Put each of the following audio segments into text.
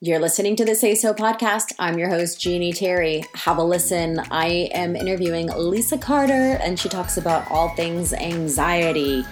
You're listening to the Say So podcast. I'm your host, Jeannie Terry. Have a listen. I am interviewing Lisa Carter, and she talks about all things anxiety.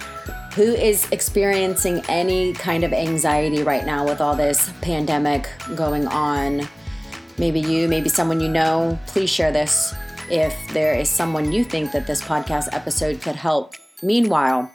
Who is experiencing any kind of anxiety right now with all this pandemic going on? Maybe you, maybe someone you know. Please share this if there is someone you think that this podcast episode could help. Meanwhile,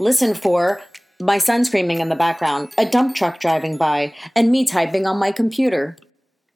listen for my son screaming in the background, a dump truck driving by, and me typing on my computer.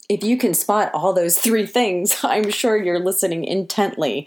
If you can spot all those three things, I'm sure you're listening intently.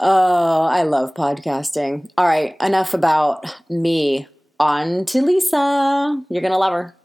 Oh, I love podcasting. All right, enough about me. On to Lisa. You're going to love her.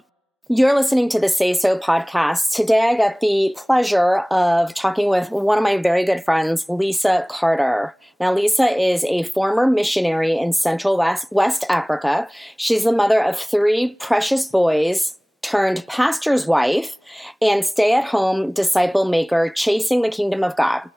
You're listening to the Say So podcast. Today, I got the pleasure of talking with one of my very good friends, Lisa Carter. Now, Lisa is a former missionary in Central West, West Africa. She's the mother of three precious boys, turned pastor's wife, and stay at home disciple maker chasing the kingdom of God,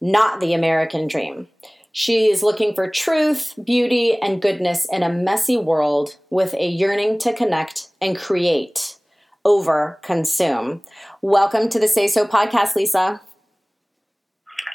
not the American dream. She is looking for truth, beauty, and goodness in a messy world with a yearning to connect and create over consume. Welcome to the Say So podcast, Lisa.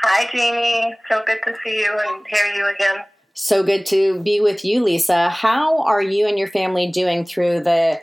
Hi, Jeannie. So good to see you and hear you again. So good to be with you, Lisa. How are you and your family doing through the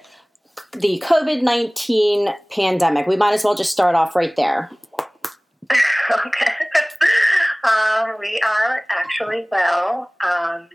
the COVID nineteen pandemic? We might as well just start off right there. okay. Um, we are actually well. Um,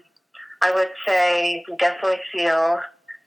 I would say we definitely feel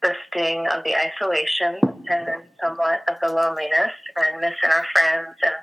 the sting of the isolation and somewhat of the loneliness and missing our friends and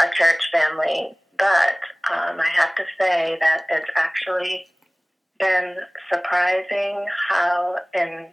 our church family. But um, I have to say that it's actually been surprising how, in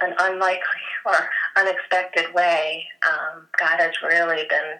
an unlikely or unexpected way, um, God has really been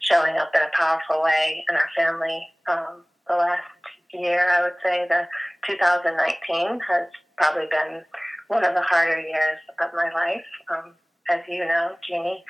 showing up in a powerful way in our family. Um, the last year, I would say, the 2019 has probably been one of the harder years of my life. Um, as you know, Jeannie,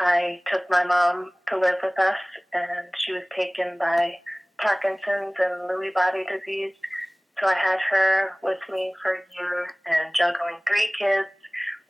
I took my mom to live with us, and she was taken by Parkinson's and Lewy body disease. So I had her with me for a year and juggling three kids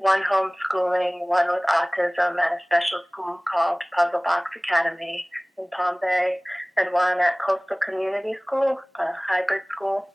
one homeschooling, one with autism at a special school called Puzzle Box Academy in Palm Bay, and one at Coastal Community School, a hybrid school.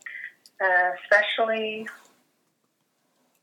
Uh, especially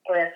with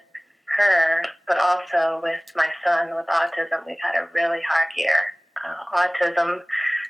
her, but also with my son with autism, we've had a really hard year. Uh, autism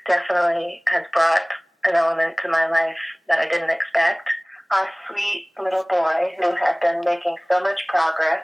definitely has brought an element to my life that I didn't expect. Our sweet little boy, who had been making so much progress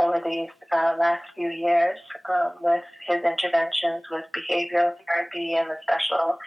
over these uh, last few years um, with his interventions with behavioral therapy and the special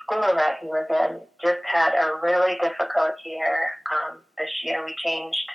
school that he was in, just had a really difficult year. Um, this year we changed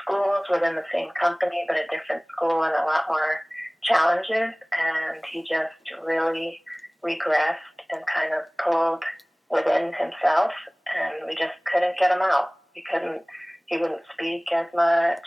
schools within the same company, but a different school and a lot more challenges. And he just really regressed and kind of pulled within himself, and we just couldn't get him out. He couldn't, he wouldn't speak as much.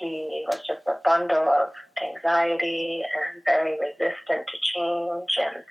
He was just a bundle of anxiety and very resistant to change and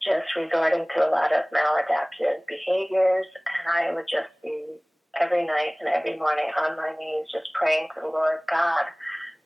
just resorting to a lot of maladaptive behaviors. And I would just be every night and every morning on my knees, just praying to the Lord God,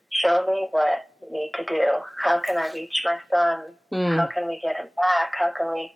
show me what we need to do. How can I reach my son? Mm. How can we get him back? How can we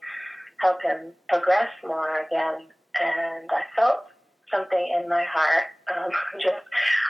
help him progress more again? And I felt something in my heart. Um, just,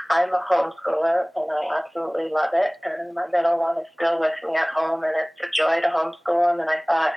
I'm a homeschooler and I absolutely love it. And my middle one is still with me at home, and it's a joy to homeschool him. And I thought,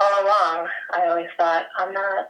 all along, I always thought, I'm not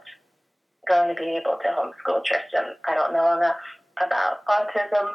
going to be able to homeschool Tristan. I don't know enough about autism.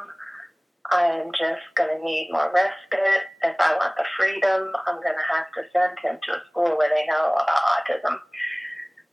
I'm just going to need more respite. If I want the freedom, I'm going to have to send him to a school where they know about autism.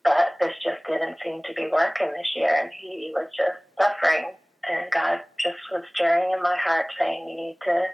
But this just didn't seem to be working this year, and he was just suffering. And God just was stirring in my heart, saying, "You need to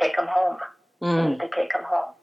take him home. Mm. You need to take him home."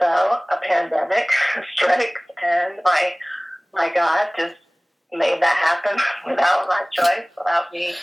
So a pandemic strikes, and my my God just made that happen without my choice, without me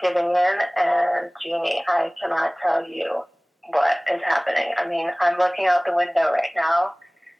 giving in. And Jeannie, I cannot tell you what is happening. I mean, I'm looking out the window right now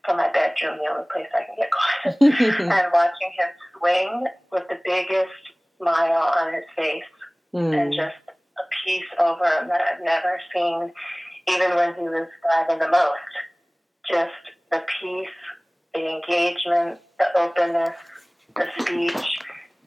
from my bedroom, the only place I can get quiet, and watching him swing with the biggest smile on his face mm. and just a peace over him that I've never seen even when he was thriving the most. Just the peace, the engagement, the openness, the speech.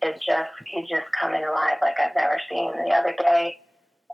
is just he's just coming alive like I've never seen. The other day,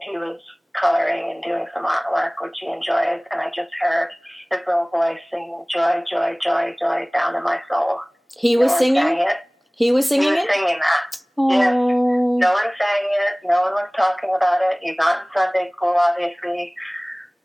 he was coloring and doing some artwork, which he enjoys, and I just heard his little voice singing "Joy, Joy, Joy, Joy" down in my soul. He was no singing it. He was singing he was it. Singing that. Oh. Yes. No one sang it. No one was talking about it. He's not in Sunday school, obviously,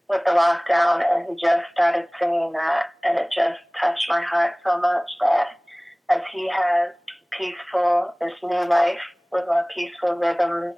with the lockdown, and he just started singing that, and it just touched my heart so much that as he has peaceful, this new life with more peaceful rhythms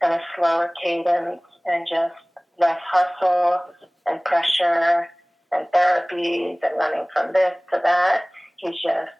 and a slower cadence and just less hustle and pressure and therapies and running from this to that. He just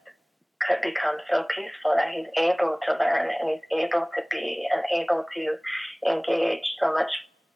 could become so peaceful that he's able to learn and he's able to be and able to engage so much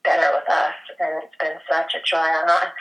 better with us. And it's been such a joy. I'm not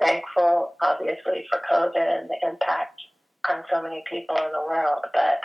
thankful, obviously, for COVID and the impact on so many people in the world, but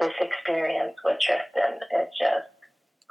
this experience with Tristan is just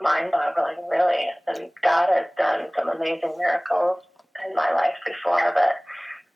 mind boggling, really. And God has done some amazing miracles in my life before, but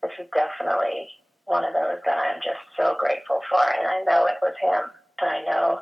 this is definitely one of those that I'm just so grateful for. And I know it was Him. And I know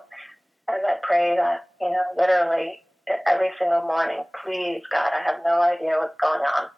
as I pray that, you know, literally every single morning, please, God, I have no idea what's going on,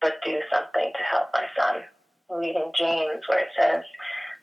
but do something to help my son. reading James, where it says,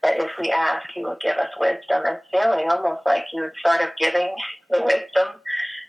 that if we ask, He will give us wisdom. And feeling almost like He was sort of giving the wisdom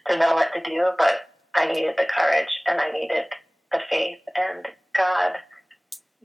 to know what to do, but I needed the courage and I needed the faith, and God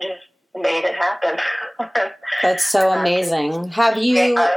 just made it happen. That's so um, amazing. Have you? Uh,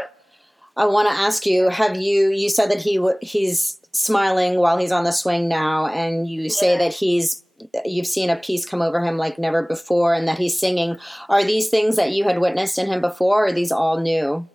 I want to ask you. Have you? You said that he he's smiling while he's on the swing now, and you say yeah. that he's you've seen a peace come over him like never before, and that he's singing. Are these things that you had witnessed in him before, or are these all new?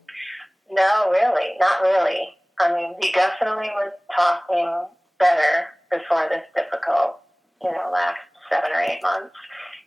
No, really, not really. I mean, he definitely was talking better before this difficult, you know, last seven or eight months.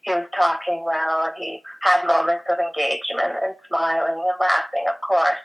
He was talking well, and he had moments of engagement and smiling and laughing, of course.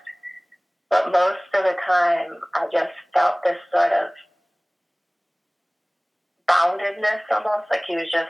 But most of the time, I just felt this sort of boundedness almost, like he was just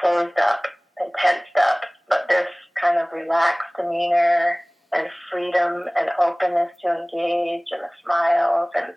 closed up and tensed up. But this kind of relaxed demeanor and freedom and openness to engage and the smiles and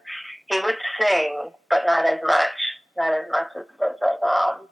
he would sing, but not as much, not as much as, as um,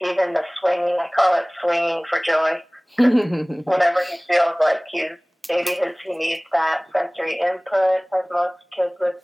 even the swinging. I call it swinging for joy. Whenever he feels like he's maybe his he needs that sensory input, as most kids with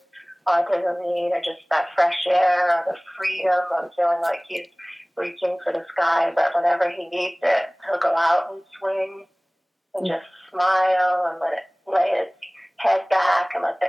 autism need, or just that fresh air or the freedom. I'm feeling like he's reaching for the sky, but whenever he needs it, he'll go out and swing and just smile and let it lay his head back and let the,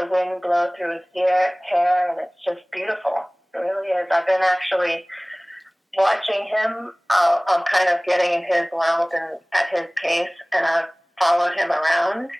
the wind blow through his hair, hair, and it's just beautiful. It really is. I've been actually watching him. Uh, I'm kind of getting in his world and at his pace, and I've followed him around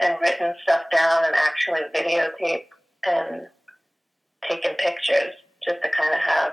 and written stuff down and actually videotaped and taken pictures just to kind of have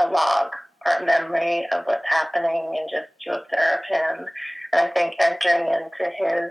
a log or a memory of what's happening and just to observe him. And I think entering into his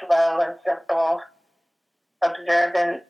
slow and simple, observant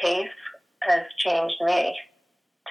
pace has changed me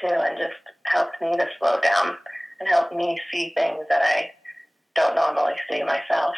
too and just helped me to slow down and help me see things that I don't normally see myself.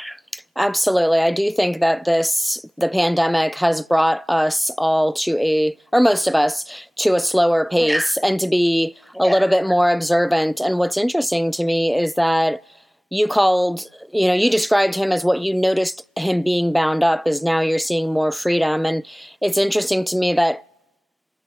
Absolutely. I do think that this, the pandemic has brought us all to a, or most of us, to a slower pace yeah. and to be a yeah. little bit more observant. And what's interesting to me is that you called, you know, you described him as what you noticed him being bound up, is now you're seeing more freedom. And it's interesting to me that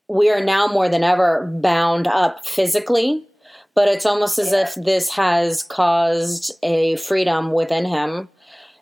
we are now more than ever bound up physically but it's almost as yeah. if this has caused a freedom within him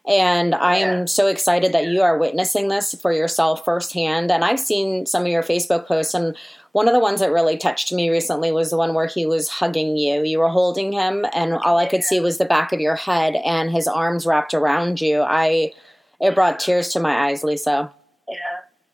and I am so excited that you are witnessing this for yourself firsthand. And I've seen some of your Facebook posts, and one of the ones that really touched me recently was the one where he was hugging you. You were holding him, and all I could see was the back of your head and his arms wrapped around you. I it brought tears to my eyes, Lisa. Yeah,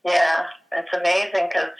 yeah, it's amazing because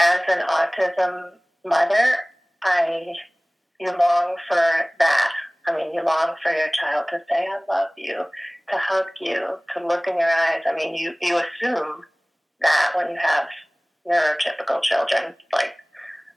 as an autism mother, I you long for that. I mean, you long for your child to say, "I love you," to hug you, to look in your eyes. I mean, you, you assume that when you have neurotypical children, like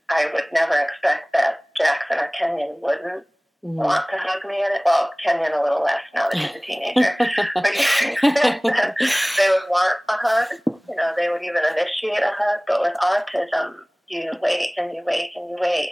I would never expect that Jackson or Kenyon wouldn't mm-hmm. want to hug me in it. Well, Kenyon a little less now that he's a teenager. but they would want a hug. You know, they would even initiate a hug. But with autism, you wait and you wait and you wait.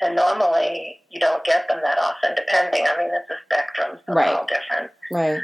And normally you don't get them that often, depending. I mean, it's a spectrum, so right. all different. Right.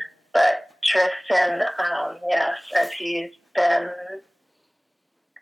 Tristan, um, yes, as he's been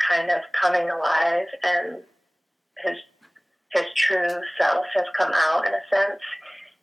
kind of coming alive and his his true self has come out in a sense.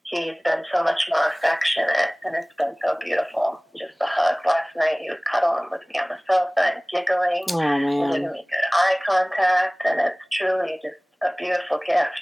He's been so much more affectionate, and it's been so beautiful. Just the hug last night, he was cuddling with me on the sofa and giggling, oh, giving me good eye contact, and it's truly just a beautiful gift.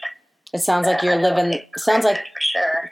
It sounds like you're living. Sounds like for sure.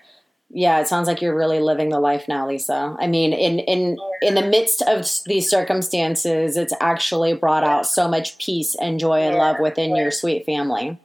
Yeah, it sounds like you're really living the life now, Lisa. I mean, in in in the midst of these circumstances, it's actually brought out so much peace and joy and yeah. love within yeah. your sweet family.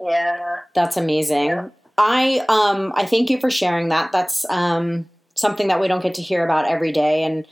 Yeah. Yeah. That's amazing. Yeah. I um I thank you for sharing that. That's um something that we don't get to hear about every day and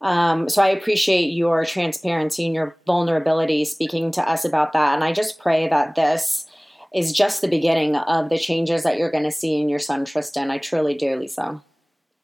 um, so I appreciate your transparency and your vulnerability speaking to us about that. And I just pray that this is just the beginning of the changes that you're going to see in your son Tristan. I truly do, Lisa.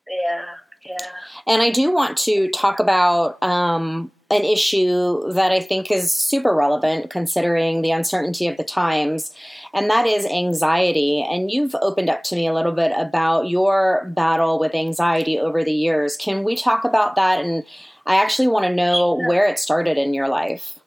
Yeah, yeah. And I do want to talk about um, an issue that I think is super relevant considering the uncertainty of the times, and that is anxiety. And you've opened up to me a little bit about your battle with anxiety over the years. Can we talk about that? And I actually want to know sure. where it started in your life.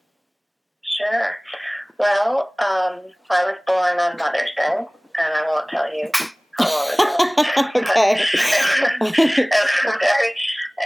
Sure. Well, um, I was born on Mother's Day, and I won't tell you how long ago. okay. it was very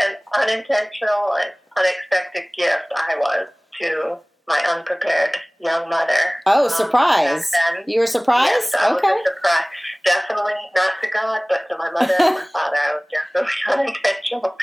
an unintentional and unexpected gift I was to my unprepared young mother. Oh, um, surprise! you were surprised? Yes, I okay. was surprised. Definitely not to God, but to my mother and my father. I was definitely unintentional,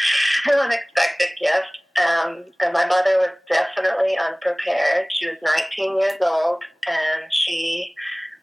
an unexpected gift. Um, and my mother was definitely unprepared. She was 19 years old, and she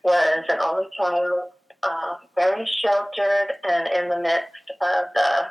was an only child, uh, very sheltered, and in the midst of the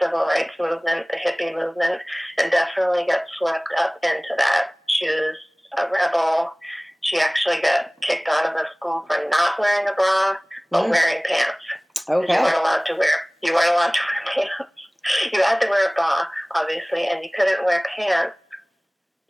civil rights movement, the hippie movement, and definitely got swept up into that. She was a rebel. She actually got kicked out of the school for not wearing a bra, but mm. wearing pants. Okay. You weren't allowed to wear. You weren't allowed to wear pants. You had to wear a bra, obviously, and you couldn't wear pants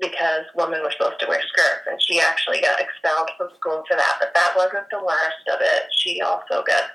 because women were supposed to wear skirts, and she actually got expelled from school for that. But that wasn't the worst of it. She also got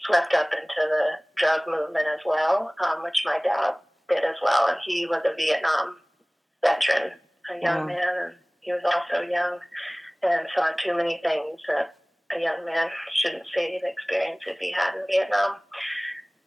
swept up into the drug movement as well, um, which my dad did as well. And he was a Vietnam veteran, a young man, and he was also young and saw too many things that a young man shouldn't say the experience if he had in Vietnam.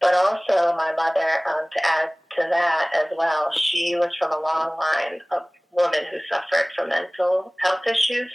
But also, my mother, um, to add to that as well, she was from a long line of women who suffered from mental health issues.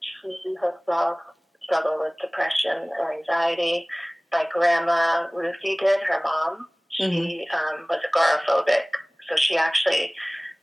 She herself struggled with depression or anxiety my grandma Ruthie did, her mom. She mm-hmm. um, was agoraphobic, so she actually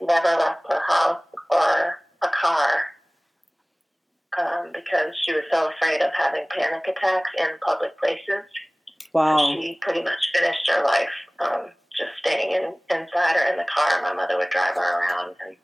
never left her house or a car um, because she was so afraid of having panic attacks in public places. Wow. She pretty much finished her life um, just staying in, inside or in the car. My mother would drive her around. And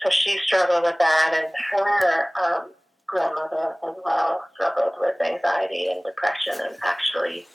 so she struggled with that. And her um, grandmother as well struggled with anxiety and depression and actually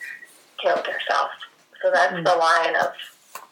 killed herself. So that's mm-hmm. the line of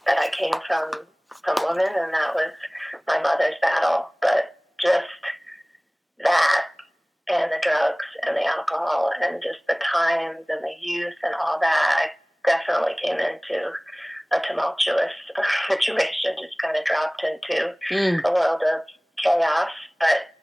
that I came from from women, and that was my mother's battle. But just that and the drugs and the alcohol and just the times and the youth and all that, I definitely came into a tumultuous situation, just kind of dropped into mm. a world of chaos. But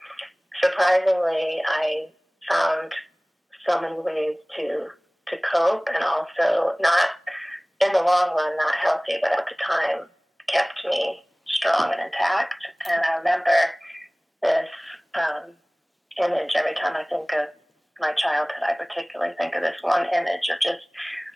surprisingly, I found so many ways to to cope, and also not in the long run not healthy, but at the time kept me strong and intact. And I remember this um, image every time I think of my childhood. I particularly think of this one image of just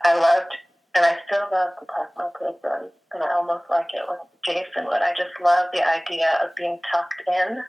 I loved and I still love my kids in, and I almost like it when Jason would. I just love the idea of being tucked in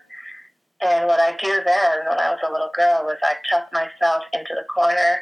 and what I do then, when I was a little girl, was I tuck myself into the corner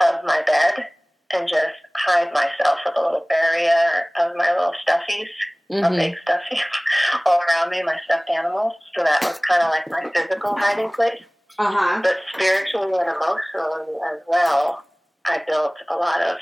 of my bed and just hide myself with a little barrier of my little stuffies, mm-hmm. a big stuffy, all around me, my stuffed animals. So that was kind of like my physical hiding place. Uh-huh. But spiritually and emotionally as well, I built a lot of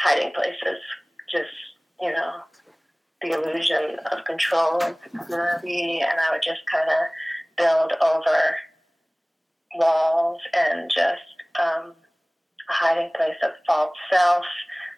hiding places. Just, you know, the illusion of control and security, and I would just kind of build over walls and just um, a hiding place of false self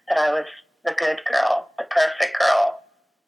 that I was the good girl, the perfect girl,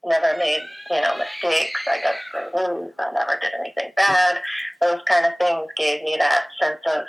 never made, you know, mistakes. I got screwed loose. I never did anything bad. Those kind of things gave me that sense of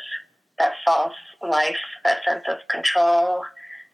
that false life, that sense of control,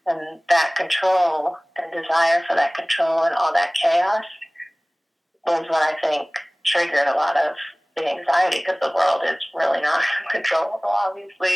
and that control and desire for that control and all that chaos was what I think triggered a lot of the anxiety because the world is really not controllable, obviously.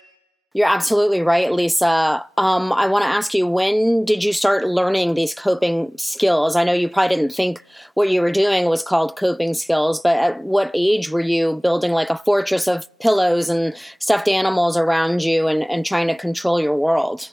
You're absolutely right, Lisa. Um, I want to ask you, when did you start learning these coping skills? I know you probably didn't think what you were doing was called coping skills, but at what age were you building like a fortress of pillows and stuffed animals around you and, and trying to control your world?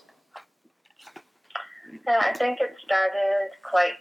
Yeah, I think it started quite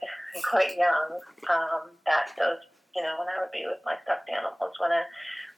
quite young. Um, that those, you know, when I would be with my stuffed animals when I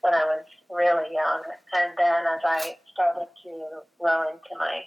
when I was really young, and then as I started to grow into my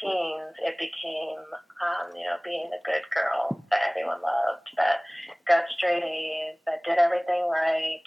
teens, it became, um, you know, being a good girl that everyone loved, that got straight A's, that did everything right,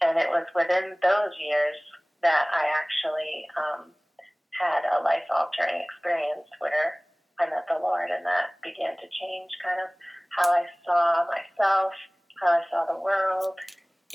and it was within those years that I actually um, had a life altering experience where I met the Lord, and that began to change kind of how I saw myself, how I saw the world,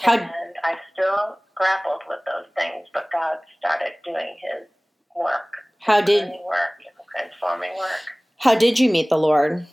How- and I still grappled with those things, but God started doing His work. How did work, transforming work. how did you meet the Lord?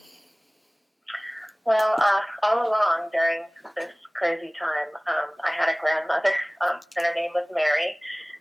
Well, uh, all along during this crazy time, um, I had a grandmother, um, and her name was Mary.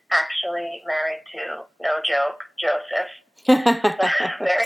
Actually, married to no joke Joseph. Mary,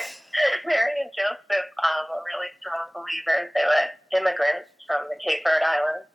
Mary and Joseph um, were really strong believers. They were immigrants from the Cape Verde Islands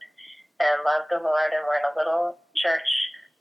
and loved the Lord and were in a little church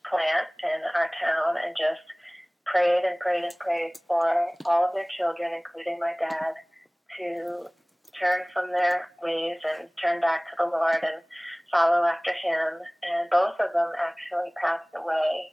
plant in our town and just prayed and prayed and prayed for all of their children, including my dad, to turn from their ways and turn back to the Lord and follow after Him. And both of them actually passed away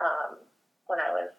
um, when I was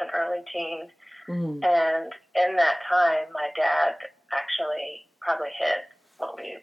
an early teen. Mhm. And in that time, my dad actually probably hit what we,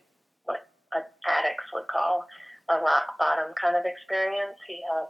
addicts would call a rock bottom kind of experience. He had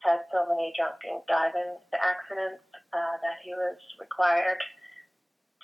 had so many drunk and diving accidents uh, that he was required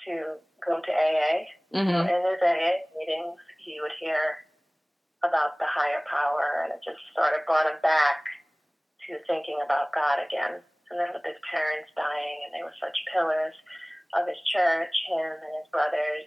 to go to AA. Mhm. In his AA meetings, he would hear about the higher power, and it just sort of brought him back to thinking about God again. And then with his parents dying, and they were such pillars of his church, him and his brothers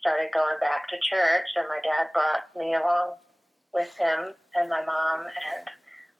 started going back to church, and my dad brought me along with him and my mom and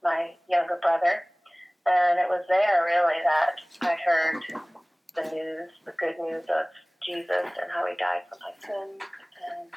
my younger brother. And it was there really that I heard the news, the good news of Jesus and how he died for my sins and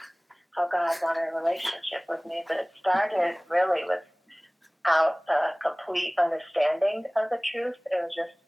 how God wanted a relationship with me. But it started really without a complete understanding of the truth. It was just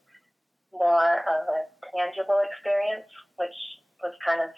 more of a tangible experience, which was kind of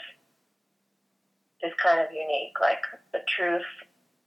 is kind of unique. Like the truth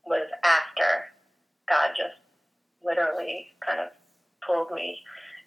was after God just literally kind of pulled me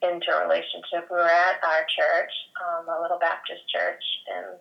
into a relationship. We were at our church, um, a little Baptist church in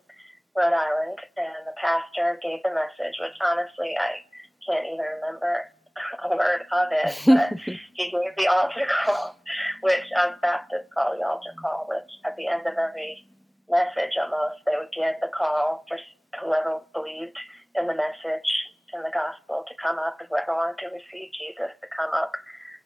Rhode Island, and the pastor gave the message, which honestly I can't even remember a word of it, but he gave the altar call, which us Baptists call the altar call, which at the end of every message almost they would give the call for whoever believed in the message in the gospel to come up, and whoever wanted to receive Jesus to come up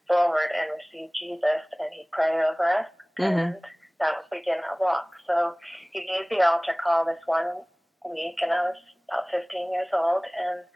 forward and receive Jesus, and he'd pray over us, Mhm. and that would begin our walk. So he gave the altar call this one week, and I was about 15 years old, and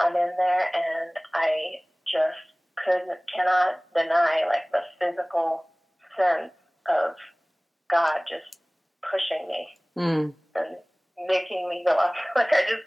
I'm in there, and I just couldn't, cannot deny like the physical sense of God just pushing me Mm. and making me go up. Like I just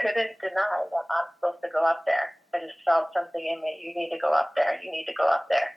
couldn't deny that I'm supposed to go up there. I just felt something in me. You need to go up there. You need to go up there.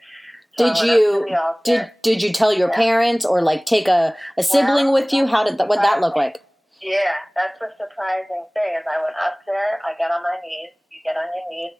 So Did you to the altar. did did you tell your Yeah. parents or like take a, a sibling Well, with you? How did that what that look like? Yeah, that's the surprising thing. Is I went up there, I got on my knees. You get on your knees,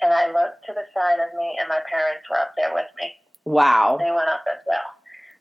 and I looked to the side of me, and my parents were up there with me. Wow. They went up as well.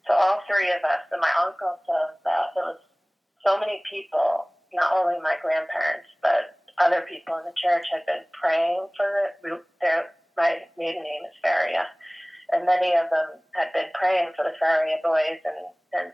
So all three of us, and my uncle says that there was so many people, not only my grandparents, but other people in the church had been praying for the, their, my maiden name is Faria, and many of them had been praying for the Faria boys and, and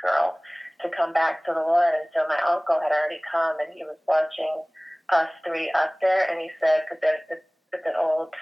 girl to come back to the Lord. And so my uncle had already come and he was watching us three up there, and he said, because there's it's, it's an old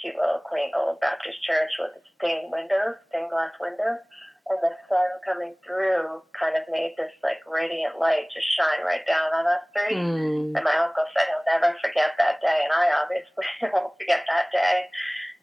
cute little quaint old Baptist church with stained windows, stained glass windows. And the sun coming through kind of made this like radiant light just shine right down on us three. Mm. And my uncle said he'll never forget that day, and I obviously won't forget that day.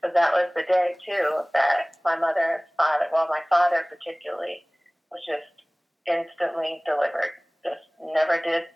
But that was the day too that my mother father, well, my father particularly, was just instantly delivered. Just never did,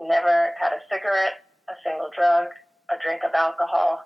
never had a cigarette, a single drug, a drink of alcohol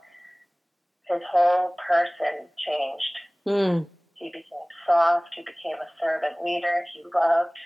his whole person changed. Mm. He became soft. He became a servant leader. He loved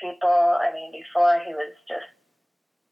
people. I mean, before he was just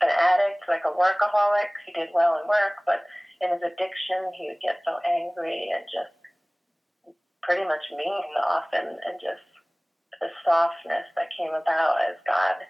an addict, like a workaholic. He did well in work, but in his addiction, he would get so angry and just pretty much mean often, and just the softness that came about as God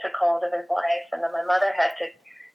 took hold of his life. And then my mother had to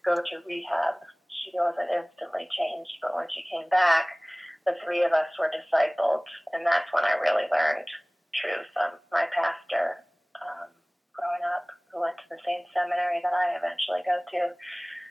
go to rehab she wasn't instantly changed, but when she came back, the three of us were discipled, and that's when I really learned truth. Um, my pastor, um, growing up, who went to the same seminary that I eventually go to,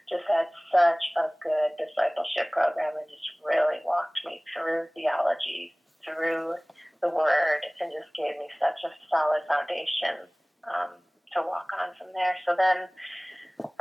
just had such a good discipleship program and just really walked me through theology, through the Word, and just gave me such a solid foundation um, to walk on from there. So then,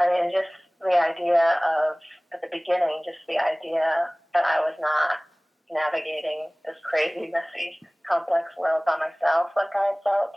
I mean, just the idea of, at the beginning, just the idea that I was not navigating this crazy, messy, complex world by myself like I felt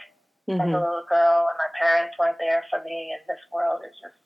mm-hmm. as a little girl, and my parents weren't there for me, and this world is just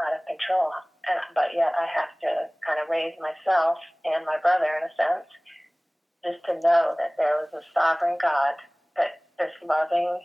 out of control. And, but yet I have to kind of raise myself and my brother, in a sense, just to know that there was a sovereign God, that this loving,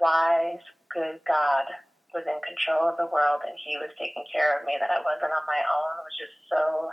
wise, good God was in control of the world and he was taking care of me, that I wasn't on my own was just so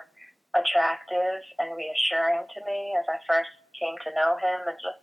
attractive and reassuring to me as I first came to know him. And just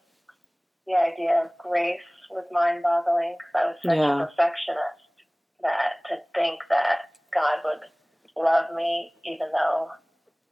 the idea of grace was mind boggling because I was such yeah. a perfectionist that to think that God would love me even though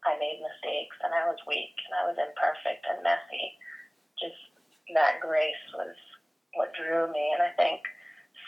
I made mistakes and I was weak and I was imperfect and messy. Just that grace was what drew me. And I think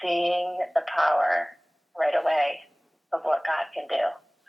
seeing the power right away of what God can do.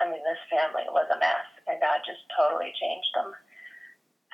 I mean, this family was a mess, and God just totally changed them.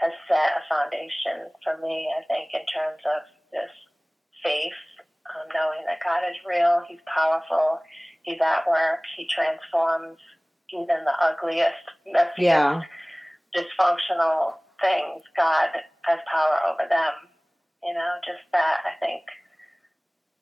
Has set a foundation for me, I think, in terms of this faith, um, knowing that God is real, He's powerful, He's at work, He transforms even the ugliest, messiest, yeah. dysfunctional things. God has power over them. You know, just that, I think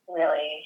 really,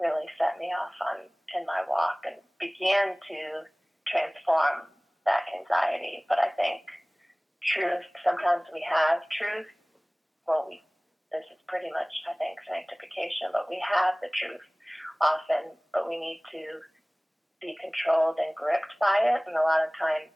really set me off on in my walk and began to transform that anxiety. But I think truth, sometimes we have truth. Well, we, this is pretty much, I think, sanctification, but we have the truth often, but we need to be controlled and gripped by it. And a lot of times,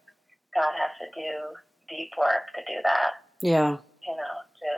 God has to do deep work to do that. Yeah. You know, to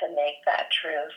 to make that truth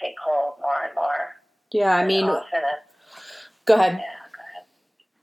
take hold more and more. Yeah, I mean, go ahead. Yeah, go ahead.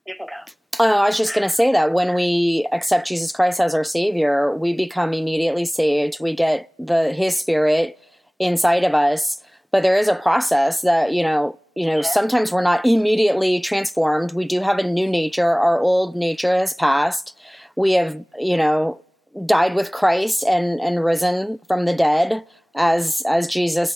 You can go. Uh, I was just going to say that when we accept Jesus Christ as our Savior, we become immediately saved. We get the His Spirit inside of us, but there is a process that you know. You know, yeah. sometimes we're not immediately transformed. We do have a new nature. Our old nature has passed. We have, you know, died with Christ and and risen from the dead as as Jesus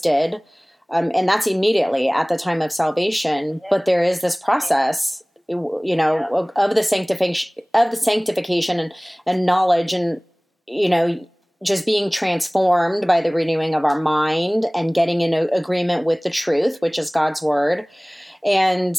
did. Um, and that's immediately at the time of salvation. But there is this process, you know, of the sanctification of the sanctification and, and knowledge, and you know, just being transformed by the renewing of our mind and getting in agreement with the truth, which is God's word, and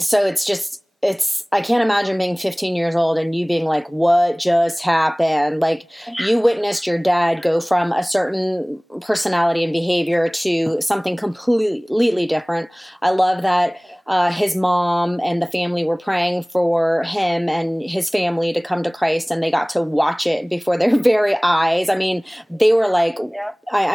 so it's just it's I can't imagine being 15 years old and you being like, what just happened? Like you witnessed your dad go from a certain personality and behavior to something completely different. I love that uh, his mom and the family were praying for him and his family to come to Christ, and they got to watch it before their very eyes. I mean, they were like, yeah. I,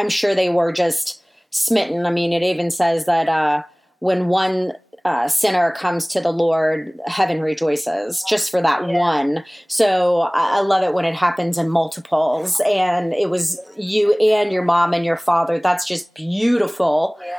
I'm sure they were just smitten. I mean, it even says that uh, when one uh, sinner comes to the Lord, heaven rejoices just for that yeah. one. So I, I love it when it happens in multiples. And it was you and your mom and your father. That's just beautiful. Yeah.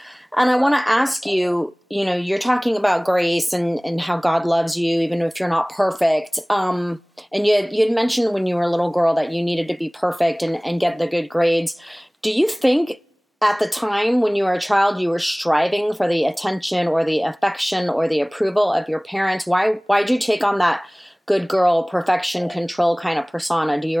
And I want to ask you, you know, you're talking about grace and, and how God loves you, even if you're not perfect. Um, and you had, you had mentioned when you were a little girl that you needed to be perfect and, and get the good grades. Do you think at the time when you were a child you were striving for the attention or the affection or the approval of your parents. Why why'd you take on that good girl perfection control kind of persona? Do you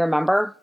remember?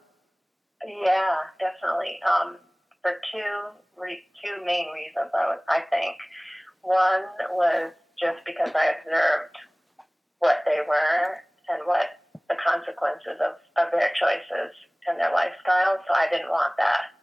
Yeah definitely. Um, for two re- two main reasons I, was, I think. One was just because i observed what they were and what the consequences of, of their choices and their lifestyle so i didn't want that.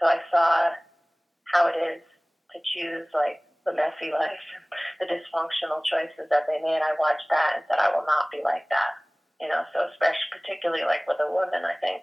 So i saw how it is to choose like the messy life, the dysfunctional choices that they made. I watched that and said, I will not be like that. You know, so especially particularly like with a woman, I think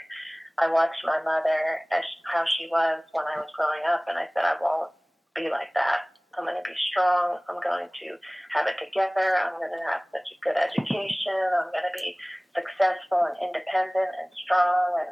I watched my mother as how she was when I was growing up, and I said, I won't be like that. I'm going to be strong. I'm going to have it together. I'm going to have such a good education. I'm going to be successful and independent and strong and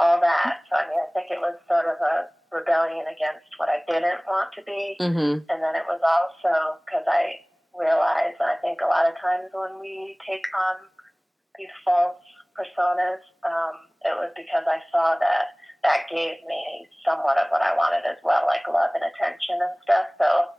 all that. So I mean, I think it was sort of a rebellion against what I didn't want to be. Mm-hmm. And then it was also because I realized, I think a lot of times when we take on these false personas, um, it was because I saw that that gave me somewhat of what I wanted as well, like love and attention and stuff. So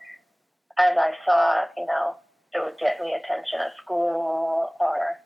as I saw, you know, it would get me attention at school or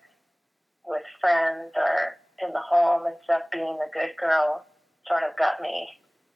with friends or in the home and stuff, being a good girl sort of got me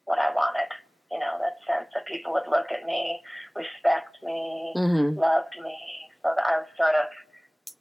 what I wanted. You know, that sense that people would look at me, respect me, mm-hmm. loved me. So I sort of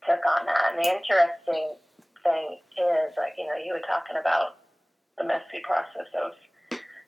took on that. And the interesting thing is, like, you know, you were talking about the messy process of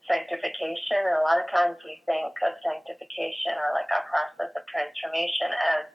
sanctification. And a lot of times we think of sanctification or like our process of transformation as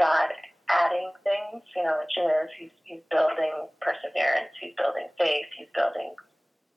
God adding things, you know, which is he's, he's building perseverance, he's building faith, he's building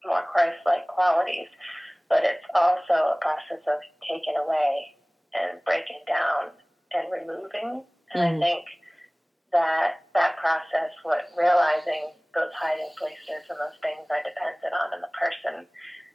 more Christ like qualities, but it's also a process of taking away and breaking down and removing. And mm-hmm. I think that that process, what realizing those hiding places and those things I depended on in the person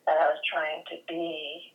that I was trying to be,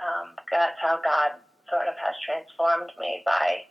um, that's how God sort of has transformed me by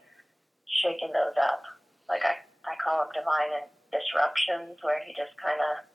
shaking those up. Like I, I call them divine disruptions, where He just kind of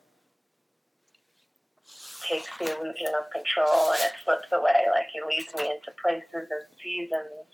takes the illusion of control and it slips away. Like he leads me into places and seasons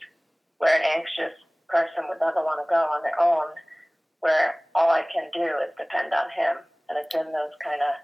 where an anxious person would never want to go on their own, where all I can do is depend on him. And it's in those kind of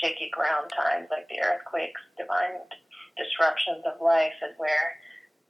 shaky ground times, like the earthquakes, divine disruptions of life, is where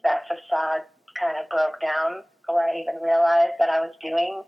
that facade kind of broke down, where I even realized that I was doing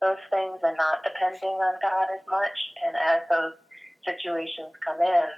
those things and not depending on God as much. And as those situations come in,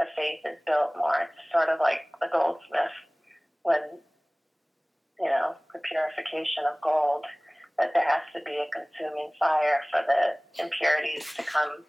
the faith is built more. It's sort of like the goldsmith when, you know, the purification of gold, that there has to be a consuming fire for the impurities to come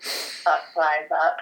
up, rise up.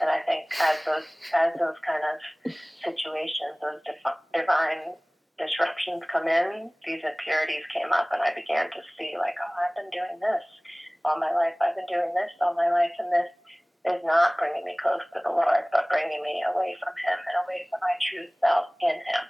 And I think as those as those kind of situations, those divine disruptions come in, these impurities came up, and I began to see like, oh, I've been doing this all my life. I've been doing this all my life, and this is not bringing me close to the Lord, but bringing me away from Him and away from my true self in Him.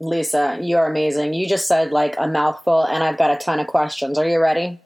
Lisa, you're amazing. You just said like a mouthful, and I've got a ton of questions. Are you ready?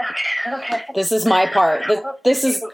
Okay. okay. This is my part. This, this is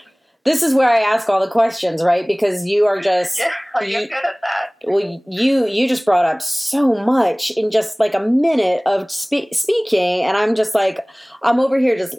this is where I ask all the questions, right? Because you are just yeah, you're you, good at that. Well, you you just brought up so much in just like a minute of spe- speaking, and I'm just like I'm over here just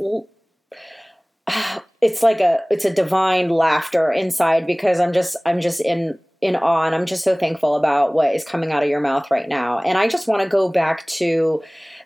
it's like a it's a divine laughter inside because I'm just I'm just in in awe and I'm just so thankful about what is coming out of your mouth right now. And I just want to go back to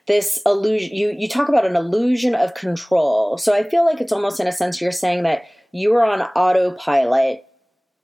this illusion you you talk about an illusion of control. So I feel like it's almost in a sense you're saying that you were on autopilot.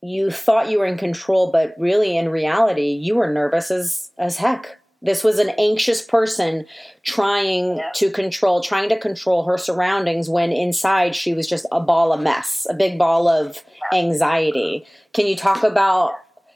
You thought you were in control, but really in reality, you were nervous as as heck. This was an anxious person trying yeah. to control, trying to control her surroundings when inside she was just a ball of mess, a big ball of anxiety. Can you talk about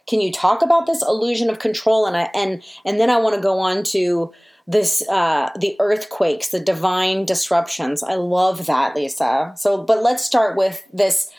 can you talk about this illusion of control and I, and and then I want to go on to this uh the earthquakes, the divine disruptions. I love that, Lisa. So but let's start with this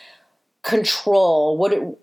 control. What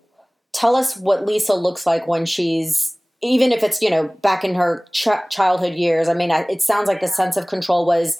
tell us what Lisa looks like when she's even if it's you know back in her ch- childhood years i mean it sounds like the sense of control was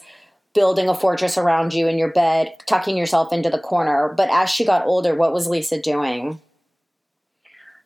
building a fortress around you in your bed tucking yourself into the corner. But as she got older what was lisa doing?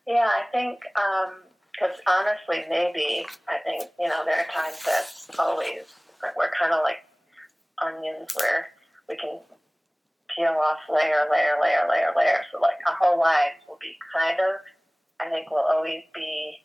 Yeah i think because um, honestly maybe i think you know there are times that always we're kind of like onions where we can peel off layer layer layer layer layer. So like our whole lives will be kind of i think will always be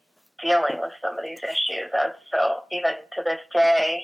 dealing with some of these issues. As so, even to this day,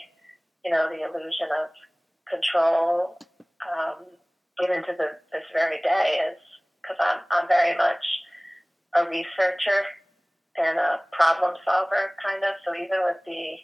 you know, the illusion of control, um, even to the, this very day, is because I'm I'm very much a researcher and a problem solver, kind of. So even with the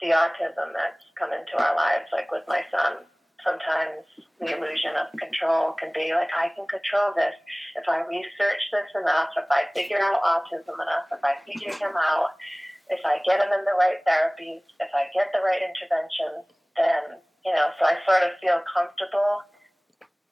the autism that's come into our lives, like with my son, sometimes the illusion of control can be like, I can control this. If I research this enough, if I figure out autism enough, if I figure him out, if I get him in the right therapies, if I get the right intervention, then, you know, so I sort of feel comfortable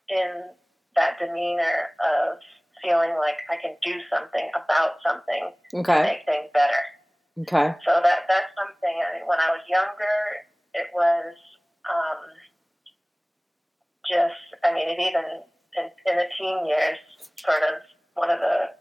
in that demeanor of feeling like I can do something about something okay. to make things better. Okay. So that that's something. I mean, when I was younger, it was um, just, I mean, it even in, in the teen years, sort of one of the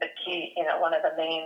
the key, you know, one of the main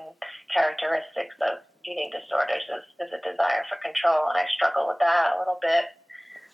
characteristics of eating disorders is, is a desire for control, and I struggle with that a little bit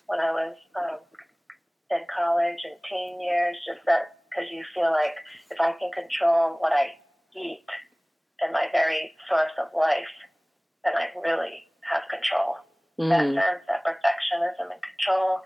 when I was um, in college and teen years. Just that because you feel like if I can control what I eat and my very source of life, then I really have control mm. that sense, that perfectionism and control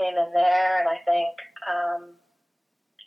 came in there, and I think um,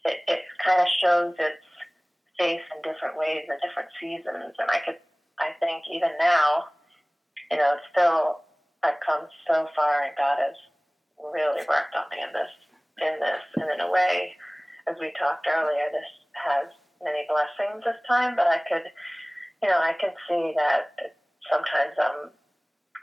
it, it kind of shows its face in different ways in different seasons. And I could, I think, even now, you know, it's still I've come so far, and God has really worked on me in this, in this, and in a way, as we talked earlier, this has many blessings this time. But I could, you know, I can see that sometimes I'm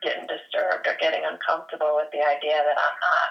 getting disturbed or getting uncomfortable with the idea that I'm not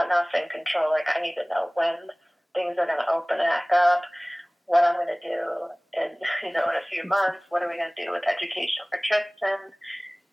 enough in control. Like I need to know when things are going to open back up, what I'm going to do, and you know, in a few months, what are we going to do with education for Tristan?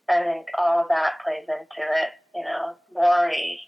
I think all of that plays into it. You know, worry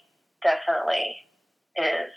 definitely is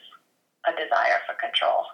a desire for control.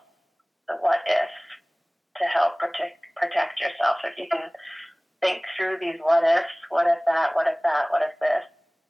The what if to help protect protect yourself. If you can think through these what ifs, what if that, what if that, what if this,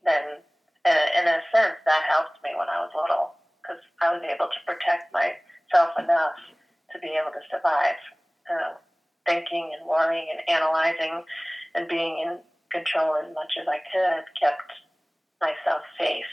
then in a sense that helped me when I was little because I was able to protect myself enough to be able to survive. Uh, thinking and worrying and analyzing and being in control as much as I could kept myself safe.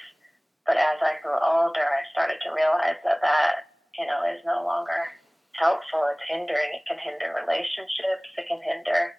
But as I grew older, I started to realize that that, you know, is no longer helpful. It's hindering. It can hinder relationships. It can hinder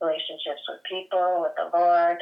relationships with people, with the Lord,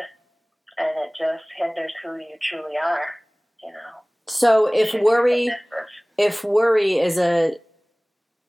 and it just hinders who you truly are, you know. So if worry if worry is a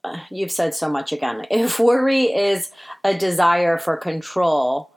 uh, you've said so much again. If worry is a desire for control,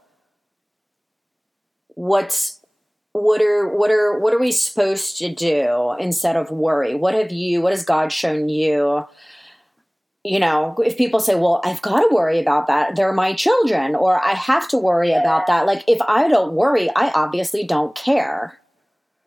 what's what are what are what are we supposed to do instead of worry? What have you what has God shown you you know, if people say, well, I've got to worry about that, they're my children, or I have to worry yeah. about that. Like, if I don't worry, I obviously don't care.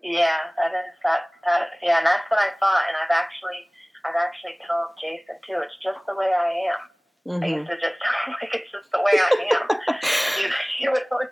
Yeah, that is that, that, yeah, and that's what I thought. And I've actually, I've actually told Jason too, it's just the way I am. Mm-hmm. I used to just like, it's just the way I am. he, he, always,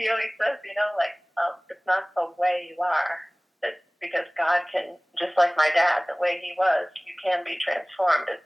he always says, you know, like, um, it's not the way you are. It's because God can, just like my dad, the way he was, you can be transformed. It's,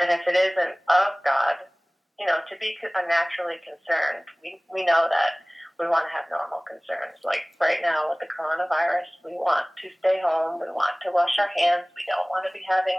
And if it isn't of God, you know, to be naturally concerned, we, we know that we want to have normal concerns. Like right now with the coronavirus, we want to stay home. We want to wash our hands. We don't want to be having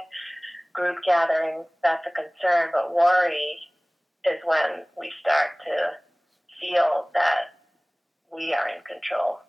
group gatherings. That's a concern. But worry is when we start to feel that we are in control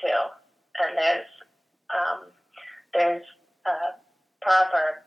too. And there's um, there's a proverb,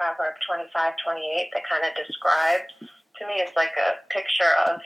Proverb 25, 28, that kind of describes to me it's like a picture of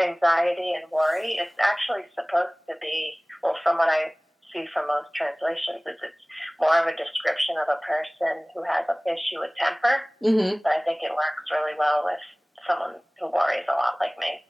anxiety and worry. It's actually supposed to be, well, from what I see from most translations, is it's more of a description of a person who has an issue with temper. Mm-hmm. But I think it works really well with someone who worries a lot like me.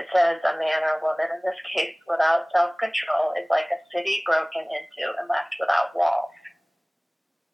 It says a man or woman, in this case, without self control is like a city broken into and left without walls.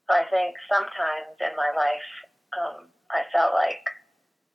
So I think sometimes in my life, um, I felt like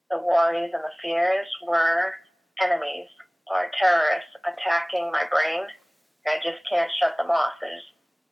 the worries and the fears were enemies or terrorists attacking my brain. I just can't shut them off. They just,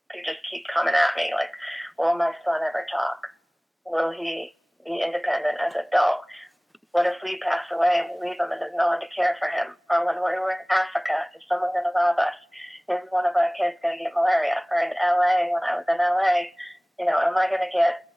they just keep coming at me like, will my son ever talk? Will he be independent as an adult? What if we pass away and we leave him and there's no one to care for him? Or when we were in Africa, is someone going to love us? Is one of our kids going to get malaria? Or in LA, when I was in LA, you know, am I going to get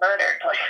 murdered. Like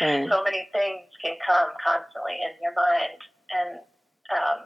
mm. so many things can come constantly in your mind, and um,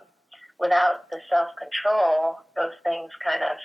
without the self control, those things kind of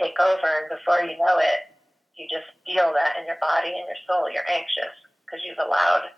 take over, and before you know it, you just feel that in your body and your soul. You're anxious because you've allowed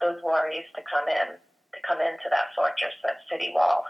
those worries to come in, to come into that fortress, that city wall.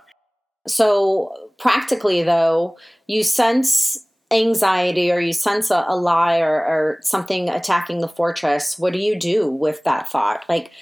So practically, though, you sense anxiety or you sense a, a lie or, or, something attacking the fortress, what do you do with that thought? Like,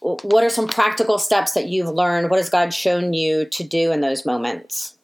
what are some practical steps that you've learned? What has God shown you to do in those moments?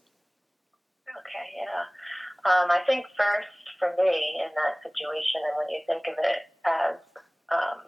Okay, yeah. Um, I think first for me in that situation, and when you think of it as um,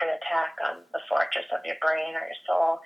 an attack on the fortress of your brain or your soul,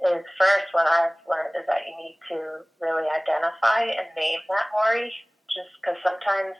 is first what I've learned is that you need to really identify and name that worry just because sometimes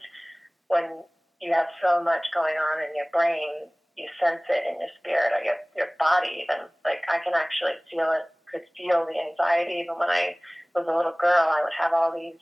when you have so much going on in your brain, you sense it in your spirit or your, your body even. Like I can actually feel it, could feel the anxiety. Even when I was a little girl, I would have all these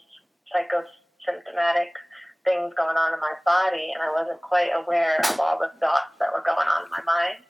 psychosymptomatic things going on in my body, and I wasn't quite aware of all the thoughts that were going on in my mind.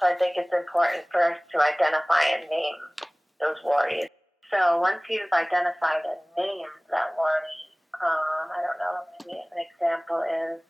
So I think it's important first to identify and name those worries. So once you've identified and named that worry, um, I don't know, maybe an example is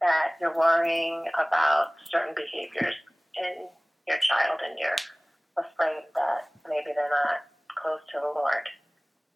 that you're worrying about certain behaviors in your child and you're afraid that maybe they're not close to the Lord.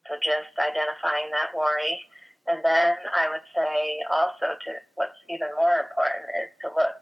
So just identifying that worry. And then I would say also to what's even more important is to look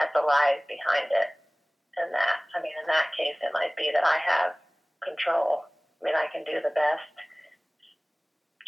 at the lies behind it. And that, I mean, in that case, it might be that I have control. I mean, I can do the best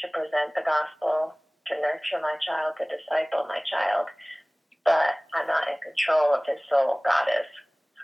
to present the gospel, to nurture my child, to disciple my child, but I'm not in control of his soul. God is.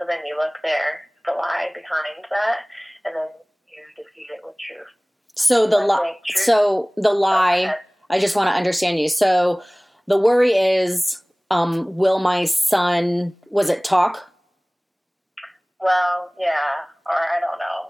So then you look there, the lie behind that, and then you defeat it with truth. So the lie. So the lie. I just want to understand you. So the worry is, um, will my son? Was it talk? Well, yeah, or I don't know.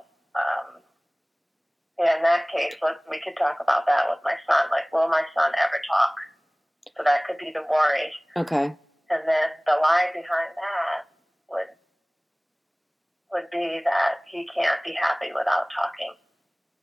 Yeah, in that case, let, we could talk about that with my son. Like, will my son ever talk? So that could be the worry. Okay. And then the lie behind that would would be that he can't be happy without talking,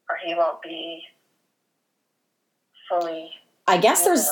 or he won't be fully. I guess there's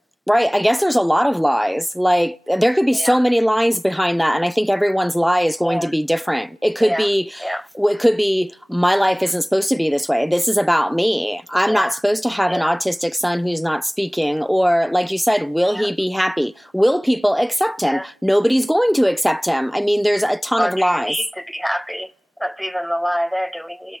Right. I guess there's a lot of lies. Like there could be yeah. so many lies behind that and I think everyone's lie is going yeah. to be different. It could yeah. be it could be my life isn't supposed to be this way. This is about me. I'm not supposed to have an autistic son who's not speaking or like you said, will he be happy? Will people accept him? Nobody's going to accept him. I mean, there's a ton or of lies. need to be happy. That's even the lie there. Do we need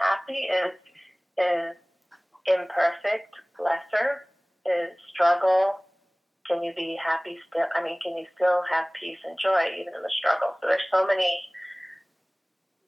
happy is is imperfect, lesser, is struggle, can you be happy still? I mean, can you still have peace and joy even in the struggle? So there's so many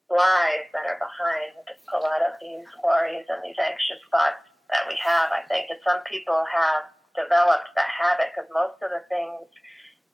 lies that are behind a lot of these worries and these anxious thoughts that we have. I think that some people have developed that habit because most of the things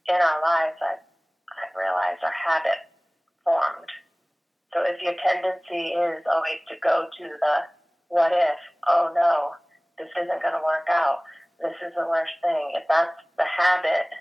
in our lives, I, I've realized are habit formed. So if your tendency is always to go to the what if, oh no, this isn't going to work out, this is the worst thing, if that's the habit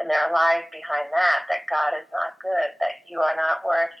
and there are lies behind that, that God is not good, that you are not worth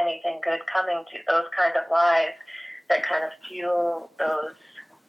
anything good coming to, those kind of lies that kind of fuel those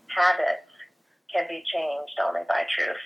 habits can be changed only by truth.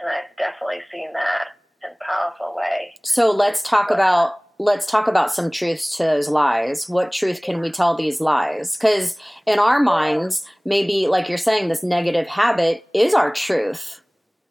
And I've definitely seen that in a powerful way. So let's talk about let's talk about some truths to those lies. What truth can we tell these lies? Because in our minds, maybe like you're saying, this negative habit is our truth.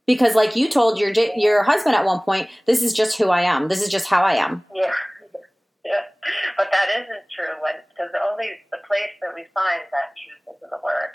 Because like you told your your husband at one point, this is just who I am. This is just how I am. Yeah, yeah. But that isn't true when because only the place that we find that truth is in the Word.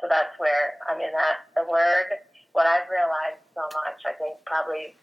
So that's where I mean that the Word. What I've realized so much, I think probably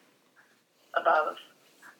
above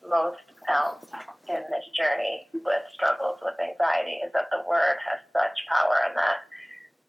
most else in this journey with struggles with anxiety is that the word has such power and that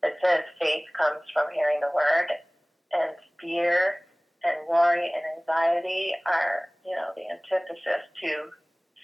it says faith comes from hearing the word and fear and worry and anxiety are, you know, the antithesis to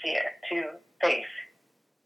fear, to faith.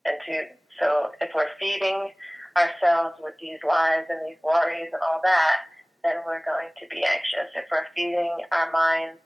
And to so if we're feeding ourselves with these lies and these worries and all that, then we're going to be anxious. If we're feeding our minds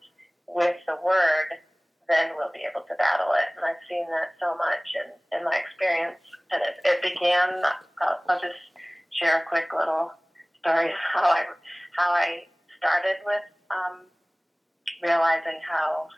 with the word, then we'll be able to battle it. And I've seen that so much in, in my experience. And it, it began, I'll, I'll just share a quick little story of how I, how I started with um, realizing how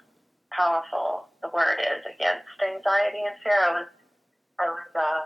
powerful the word is against anxiety and fear. I was, I was uh,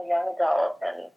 a young adult and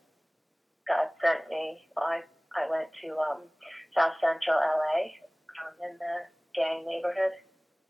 God sent me, well, I, I went to um, South Central LA um, in the gang neighborhood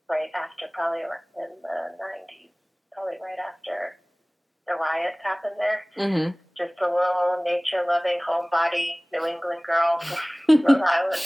right after, probably in the 90s, probably right after the riots happened there. Mm-hmm. Just a little nature loving, homebody New England girl from Rhode Island,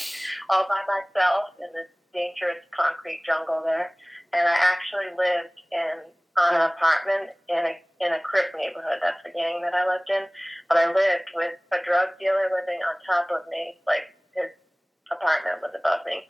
all by myself in this dangerous concrete jungle there. And I actually lived in on an apartment in a in a Crip neighborhood. That's the gang that I lived in. But I lived with a drug dealer living on top of me, like his apartment was above me.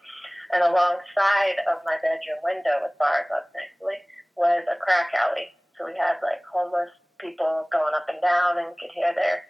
And alongside of my bedroom window with bars up thankfully was a crack alley. So we had like homeless people going up and down and could hear their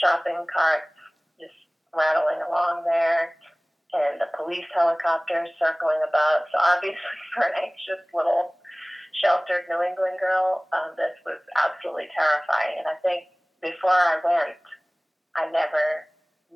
shopping carts just rattling along there and the police helicopters circling above. So obviously for an anxious little sheltered New England girl, um, this was absolutely terrifying. And I think before I went, I never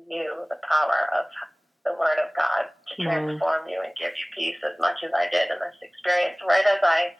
knew the power of the Word of God to mm-hmm. transform you and give you peace as much as I did in this experience. Right as I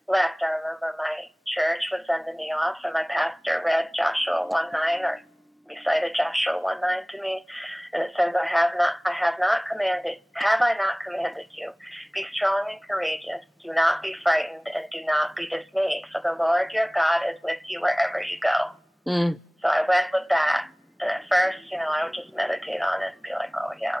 left, I remember my church was sending me off, and my pastor read Joshua 1 9 or recited Joshua 1 9 to me. And it says, I have not I have not commanded have I not commanded you? Be strong and courageous, do not be frightened, and do not be dismayed, for the Lord your God is with you wherever you go. Mm. So I went with that and at first, you know, I would just meditate on it and be like, oh, yeah,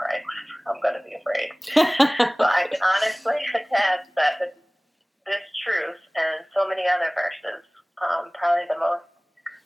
right, I'm going to be afraid. but I can honestly attest that this, this truth and so many other verses, um, probably the most,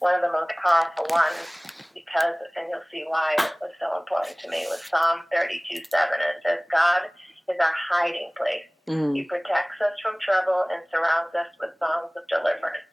one of the most powerful ones, because, and you'll see why it was so important to me, was Psalm 32 7. It says, God is our hiding place. Mm. He protects us from trouble and surrounds us with songs of deliverance.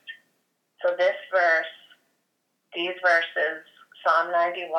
So this verse, these verses, Psalm 91,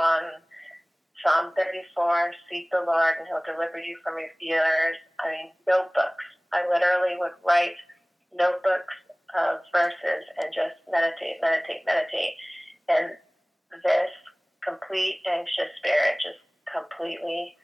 Psalm 34, seek the Lord and he'll deliver you from your fears. I mean, notebooks. I literally would write notebooks of verses and just meditate, meditate, meditate. And this complete anxious spirit just completely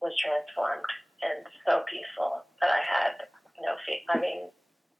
was transformed and so peaceful that I had no fear. I mean,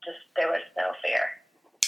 just there was no fear.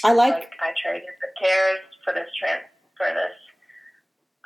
I like, like I traded the cares for this trans for this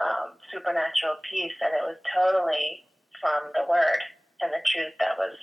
um, supernatural peace, and it was totally from the Word and the truth that was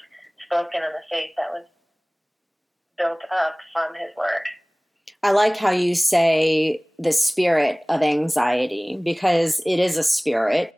spoken and the faith that was built up from His Word. I like how you say the spirit of anxiety because it is a spirit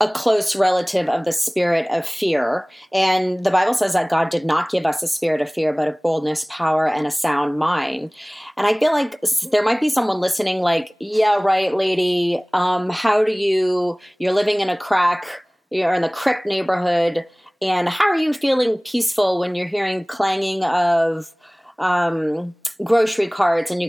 a close relative of the spirit of fear. And the Bible says that God did not give us a spirit of fear, but of boldness, power, and a sound mind. And I feel like there might be someone listening, like, yeah, right, lady. Um, how do you, you're living in a crack, you're in the Crip neighborhood, And how are you feeling peaceful when you're hearing clanging of um, grocery carts and you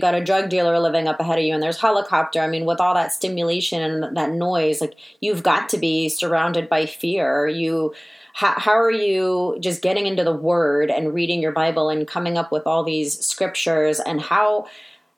got a drug dealer living up ahead of you and there's helicopter? I mean, with all that stimulation and that noise, like you've got to be surrounded by fear. You how, how are you just getting into the word and reading your bible and coming up with all these scriptures and how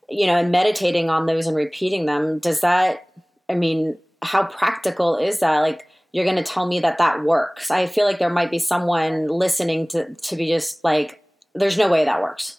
you know and meditating on those and repeating them does that i mean how practical is that like you're going to tell me that that works i feel like there might be someone listening to to be just like there's no way that works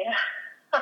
yeah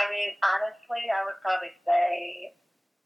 i mean honestly i would probably say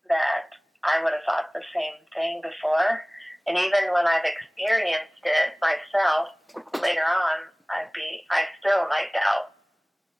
that i would have thought the same thing before and even when I've experienced it myself later on, I'd be I still might doubt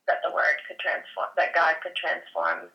that the word could transform that God could transform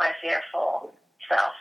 my fearful self.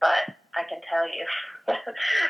But I can tell you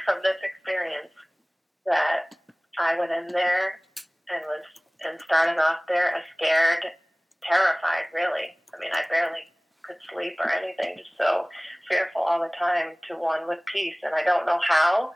from this experience that I went in there and was and started off there a scared, terrified really. I mean I barely could sleep or anything, just so fearful all the time to one with peace. And I don't know how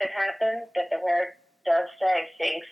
it happens, but the word does say faith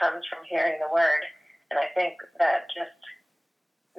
comes from hearing the word. And I think that just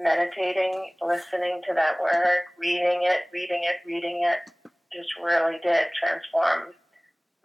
meditating, listening to that word, reading it, reading it, reading it, just really did transform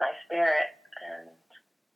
my spirit. And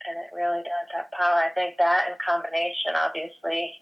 and it really does have power. I think that in combination, obviously,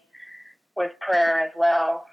with prayer as well.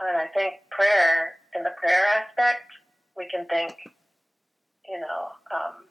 And I think prayer, in the prayer aspect, we can think, you know, um,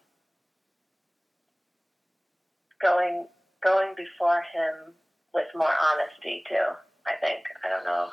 going going before him with more honesty too. I think I don't know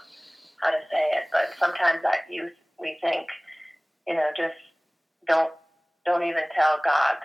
how to say it, but sometimes that youth we think, you know, just don't don't even tell God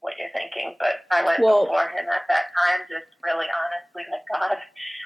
what you're thinking. But I went well, before him at that time, just really honestly, like God,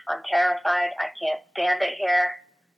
I'm terrified. I can't stand it here.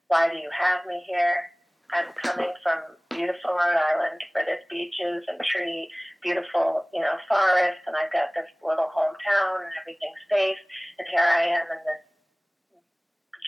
Why do you have me here? I'm coming from beautiful Rhode Island where there's beaches and tree, beautiful, you know, forests, and I've got this little hometown and everything's safe. And here I am in this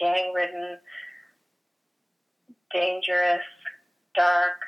gang-ridden, dangerous, dark,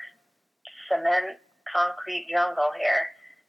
cement, concrete jungle here.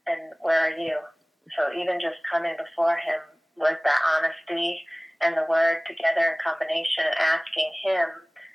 And where are you? So even just coming before him with that honesty and the word together in combination, asking him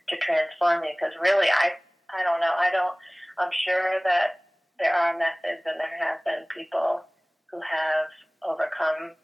to transform me. Because really I I don't know. I don't I'm sure that there are methods and there have been people who have overcome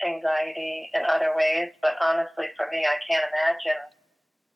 anxiety in other ways but honestly for me I can't imagine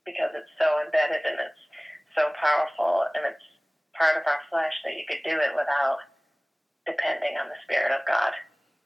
because it's so embedded and it's so powerful and it's part of our flesh that you could do it without depending on the spirit of God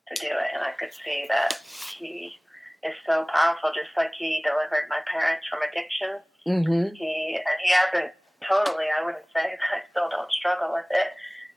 to do it and I could see that he is so powerful just like he delivered my parents from addiction Mm-hmm. He and he hasn't totally. I wouldn't say that I still don't struggle with it,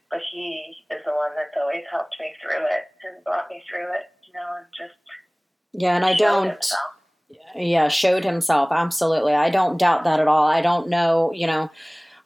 but he is the one that's always helped me through it and brought me through it. You know, and just yeah. And I don't. Himself. Yeah, showed himself absolutely. I don't doubt that at all. I don't know. You know,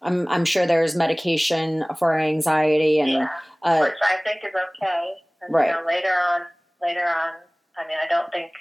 I'm I'm sure there's medication for anxiety and yeah, uh, which I think is okay. And, right. You know, later on, later on. I mean, I don't think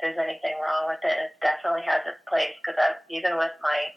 there's anything wrong with it. It definitely has its place because even with my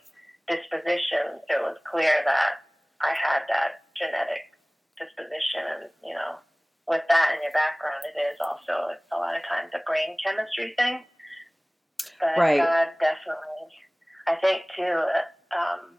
disposition, it was clear that I had that genetic disposition, and you know, with that in your background, it is also a lot of times a brain chemistry thing. But right. God definitely, I think too, um,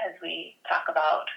as we talk about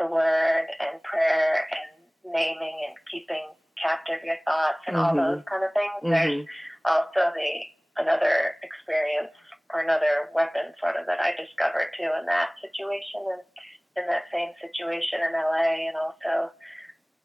the word and prayer and naming and keeping captive your thoughts and mm-hmm. all those kind of things, mm-hmm. there's also the another experience or another weapon sort of that I discovered too in that situation and in that same situation in LA and also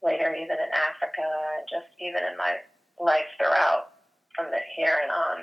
later even in Africa and just even in my life throughout from the here and on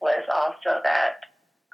was also that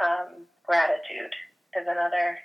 um, gratitude is another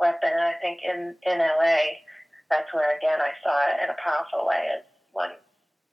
weapon. And I think in, in LA, that's where again I saw it in a powerful way. Is one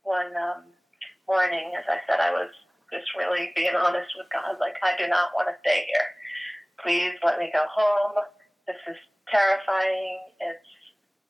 one um, morning, as I said, I was just really being honest with God. Like, I do not want to stay here. Please let me go home. This is terrifying. It's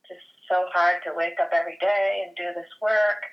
just so hard to wake up every day and do this work.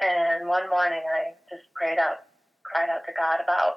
And one morning I just prayed out, cried out to God about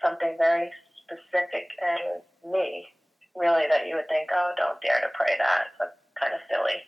something very specific and me, really, that you would think, oh, don't dare to pray that. That's kind of silly.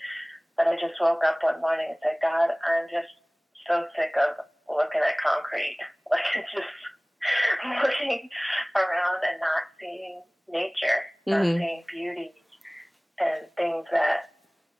But I just woke up one morning and said, God, I'm just so sick of looking at concrete. Like it's just looking around and not seeing nature, not Mhm. seeing beauty and things that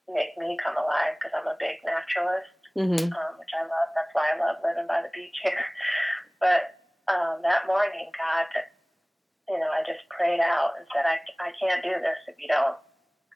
make me come alive because I'm a big naturalist, Mm-hmm. um, which I love. That's why I love living by the beach here. But um, that morning, God, you know, I just prayed out and said, I, I can't do this if you don't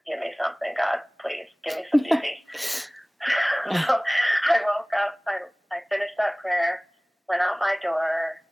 give me something, God. Please give me some beauty. so I woke up, I, I finished that prayer, went out my door,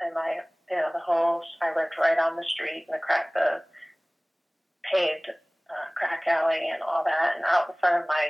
and my, you know, the whole, I lived right on the street in the crack, the paved uh, crack alley and all that, and out in front of my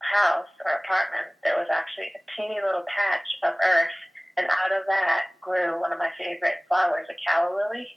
house or apartment, there was actually a teeny little patch of earth, and out of that grew one of my favorite flowers, a calla lily.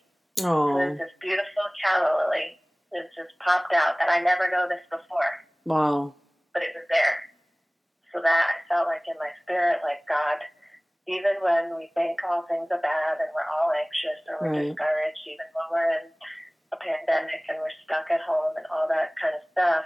Oh, There's this beautiful calla lily that just popped out that I never noticed before, wow. but it was there. So that I felt like in my spirit, like God, even when we think all things are bad and we're all anxious or we're Right. discouraged, even when we're in a pandemic and we're stuck at home and all that kind of stuff,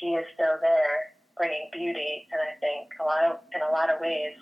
He is still there, bringing beauty. And I think a lot of, in a lot of ways,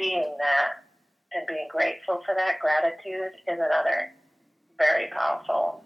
seeing that and being grateful for that gratitude is another very powerful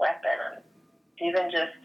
weapon. And even just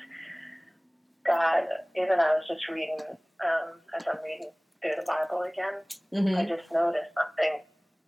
God, even I was just reading um, as I'm reading through the Bible again. I Mm-hmm. just noticed something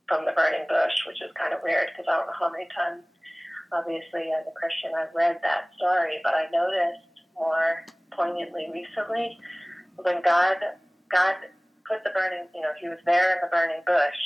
from the burning bush, which is kind of weird because I don't know how many times, obviously, as a Christian, I've read that story, but I noticed more poignantly recently when God, God put the burning, you know, he was there in the burning bush,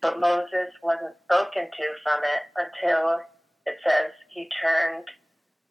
but Moses wasn't spoken to from it until it says he turned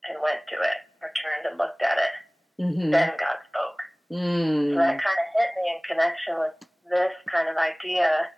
and went to it, or turned and looked at it. Mm-hmm. Then God spoke. So that Mm. kind of hit me in connection with this kind of idea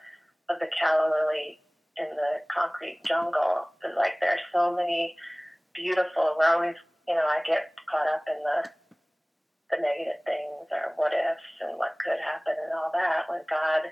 of the calla lily in the concrete jungle. Because like are so many beautiful. We're always, you know, I get caught up in the the negative things or what ifs and what could happen and all that. When God,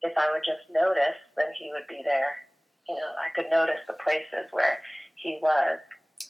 if I would just notice, then He would be there. You know, I could notice the places where He was.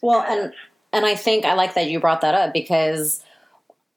Well, and. And I think I like that you brought that up because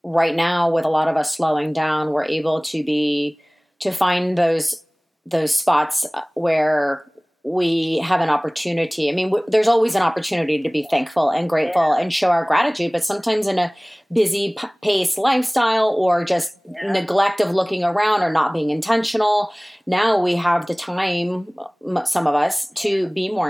right now with a lot of us slowing down, we're able to be to find those those spots where we have an opportunity. I mean, w- there's always an opportunity to be thankful and grateful and show our gratitude, but sometimes in a busy p- paced lifestyle or just Yeah. neglect of looking around or not being intentional, now we have the time, m- some of us, to be more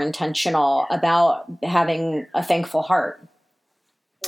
intentional about having a thankful heart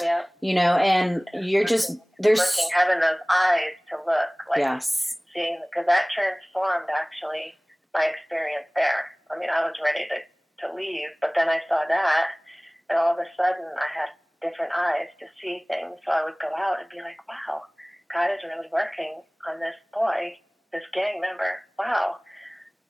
yeah, you know and you're just there's looking, having those eyes to look. Like yes seeing because that transformed actually my experience there. I mean, I was ready to, to leave, but then I saw that, and all of a sudden I had different eyes to see things. So I would go out and be like, wow, God is really working on this boy, this gang member. Wow,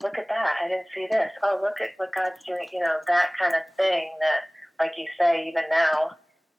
look at that. I didn't see this. Oh, look at what God's doing. You know, that kind of thing that, like you say, even now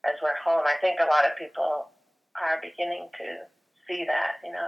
as we're home, I think a lot of people are beginning to see that, you know,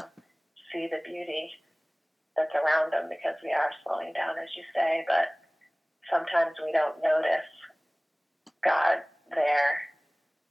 see the beauty that's around them because we are slowing down, as you say, but sometimes we don't notice God there,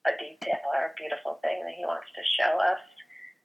a detail or a beautiful thing that He wants to show us.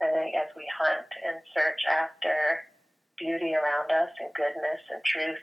I think as we hunt and search after beauty around us and goodness and truth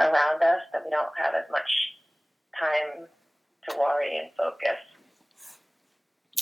around us, that we don't have as much time to worry and focus.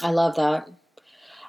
I love that.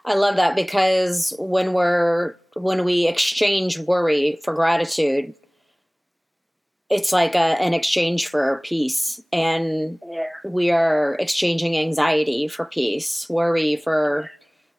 I love that because when we're when we exchange worry for gratitude it's like a, an exchange for peace. And Yeah, we are exchanging anxiety for peace worry for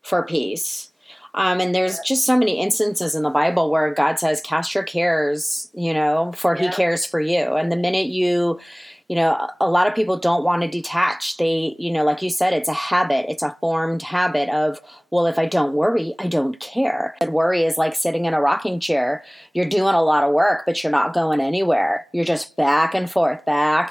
for peace. Um, and there's just so many instances in the bible where god says cast your cares you know for he cares for you. And the minute you you know a lot of people don't want to detach. They you know like you said it's a habit. It's a formed habit of well if i don't worry i don't care. And worry is like sitting in a rocking chair. You're doing a lot of work but you're not going anywhere. You're just back and forth back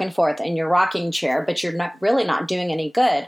and forth in your rocking chair but you're not really not doing any good.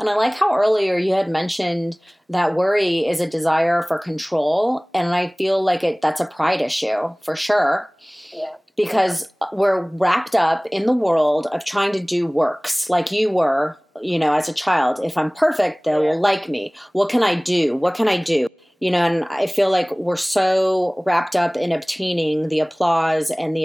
And i like how earlier you had mentioned that worry is a desire for control and i feel like it that's a pride issue for sure. Yeah, because we're wrapped up in the world of trying to do works like you were, you know, as a child. If I'm perfect, they will like me. What can I do? What can I do? you know, and I feel like we're so wrapped up in obtaining the applause and the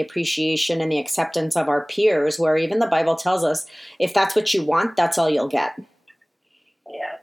appreciation and the acceptance of our peers, where even the Bible tells us if that's what you want, that's all you'll get. Yeah.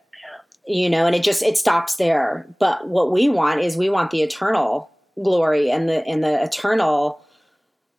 You know, and it just it stops there. But what we want is we want the eternal glory and the and the eternal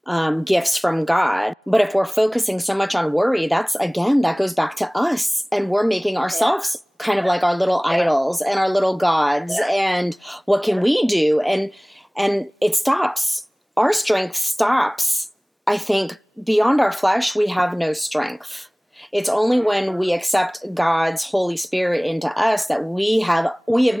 um, gifts from God. But if we're focusing so much on worry, that's again that goes back to us, and we're making ourselves yeah kind of like our little idols and our little gods. Yeah. and what can we do? And and it stops. Our strength stops i think beyond our flesh we have no strength. It's only when we accept god's holy spirit into us that we have we have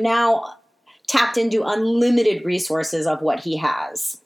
now tapped into unlimited resources of what he has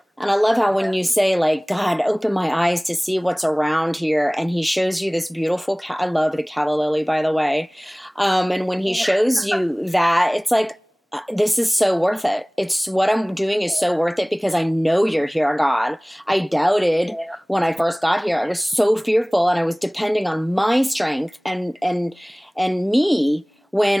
and I love how when you say like God, open my eyes to see what's around here, and He shows you this beautiful. Ca- I love the calla lily, by the way. Um, and when He shows you that, it's like uh, this is so worth it. It's what I'm doing is so worth it because I know you're here, God. I doubted when I first got here. I was so fearful, and I was depending on my strength and and and me when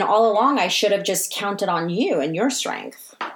all along I should have just counted on you and your strength. Yeah,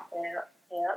yeah,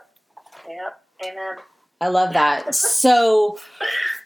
yeah. Amen. I love that. So,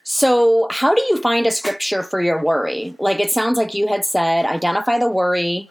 so how do you find a scripture for your worry? Like it sounds like you had said, identify the worry,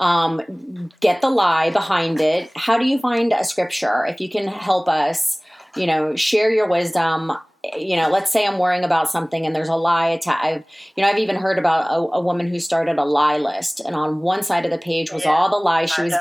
um, get the lie behind it. How do you find a scripture? If you can help us, you know, share your wisdom. You know, let's say I'm worrying about something and there's a lie attack. I've, you know, I've even heard about a, a, woman who started a lie list, and on one side of the page was yeah, all the lies she was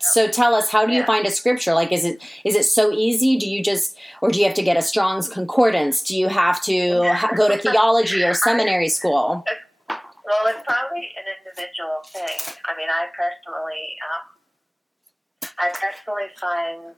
so tell us how do you yeah. find a scripture? Like is it is it so easy? Do you just or do you have to get a strong's concordance? Do you have to ha- go to theology or seminary school? Well it's probably an individual thing. I mean i personally um, i personally find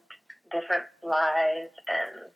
different lies and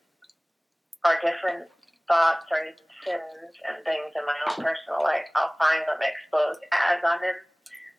or different thoughts or even sins and things in my own personal life i'll find them exposed as i'm in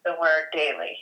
the word daily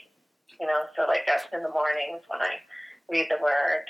you know, so like in the mornings when I read the word,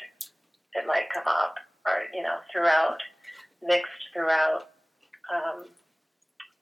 it might come up, or you know, throughout, mixed throughout um,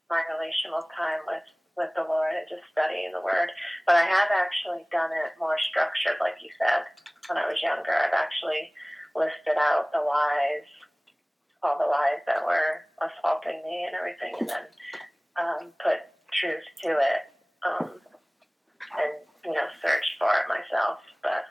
my relational time with with the Lord and just studying the Word. But I have actually done it more structured, like you said. When I was younger, I've actually listed out the lies, all the lies that were assaulting me and everything, and then um, put truth to it. Um, and you know, search for it myself, but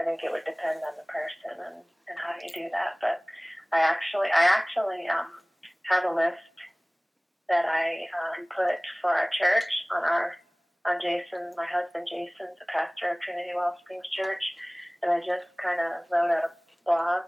I think it would depend on the person and, and how you do that. But I actually, I actually um, have a list that I um, put for our church on our on Jason, my husband Jason's a pastor of Trinity Wellsprings Church, and I just kind of wrote a blog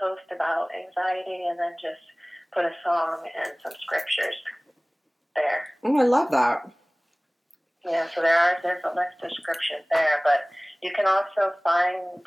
post about anxiety, and then just put a song and some scriptures there. Oh, I love that. Yeah, so there are there's a list of scriptures there, but you can also find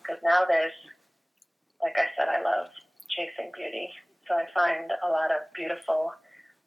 because um, now there's, like I said, I love chasing beauty, so I find a lot of beautiful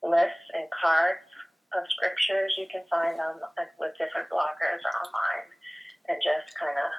lists and cards of scriptures you can find on with different bloggers or online, and just kind of.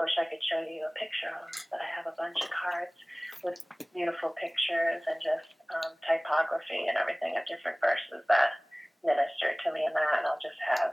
I wish I could show you a picture of them, but I have a bunch of cards with beautiful pictures and just um, typography and everything of different verses that minister to me in that, and I'll just have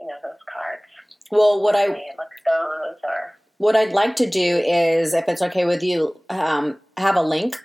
you know those cards. Well, what I look at those or what I'd like to do is, if it's okay with you, um, have a link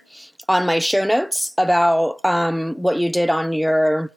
on my show notes about um, what you did on your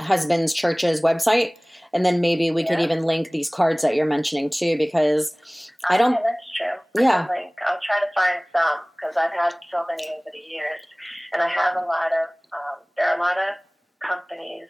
husband's church's website, and then maybe we yeah. could even link these cards that you're mentioning too, because I don't. That's true. Yeah. Link. I'll try to find some because I've had so many over the years, and I have a lot of. Um, there are a lot of companies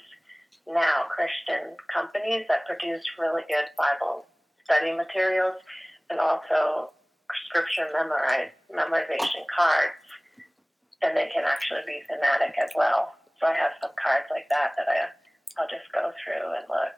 now, Christian companies that produce really good Bible study materials and also scripture memorize, memorization cards. And they can actually be thematic as well. So I have some cards like that that I, I'll just go through and look.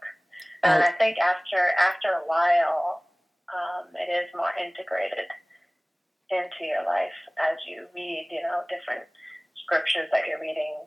And I think after after a while, um, it is more integrated into your life as you read, you know, different scriptures that you're reading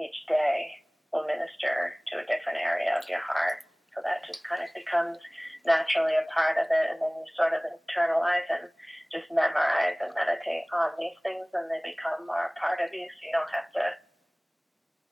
each day will minister to a different area of your heart. So that just kind of becomes naturally a part of it, and then you sort of internalize and just memorize and meditate on these things, and they become more a part of you. So you don't have to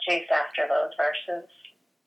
chase after those verses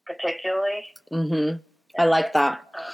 particularly. Mm-hmm. I like that. Um,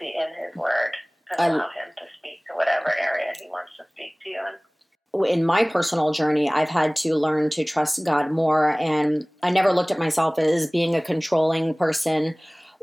be in His Word and allow Him to speak to whatever area He wants to speak to you in. In my personal journey, I've had to learn to trust God more, and I never looked at myself as being a controlling person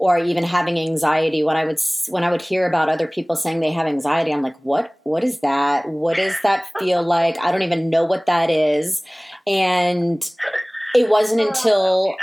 or even having anxiety. When i would when i would hear about other people saying they have anxiety i'm like what what is that? What does that feel like? I don't even know what that is. And it wasn't oh, until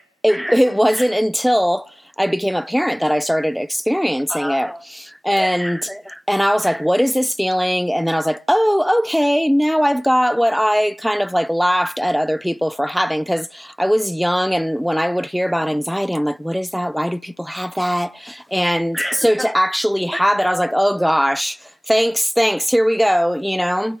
it, it wasn't until i became a parent that i started experiencing it. Oh. and and I was like, what is this feeling? And then I was like, oh, okay, now I've got what I kind of like laughed at other people for having because I was young. And when I would hear about anxiety, I'm like, what is that? Why do people have that? And so to actually have it, I was like, oh gosh, thanks, thanks, here we go, you know?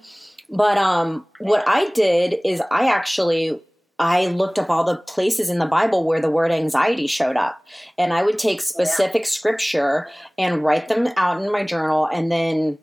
But um, what I did is I actually I looked up all the places in the Bible where the word anxiety showed up. And I would take specific yeah. scripture and write them out in my journal and then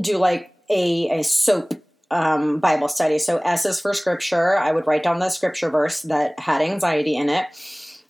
do like a, a SOAP um, Bible study. So S is for scripture. I would write down the scripture verse that had anxiety in it.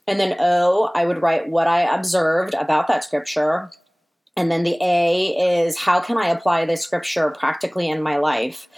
And then O, I would write what I observed about that scripture. And then the A is how can I apply this scripture practically in my life?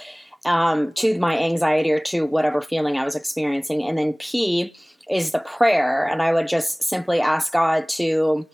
Um, to my anxiety or to whatever feeling I was experiencing. And then P is the prayer. And I would just simply ask God to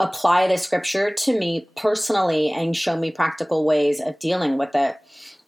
apply the scripture to me personally and show me practical ways of dealing with it.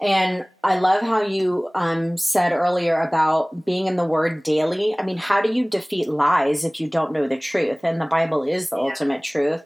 And I love how you um, said earlier about being in the Word daily. I mean, how do you defeat lies if you don't know the truth? And the Bible is the yeah. ultimate truth.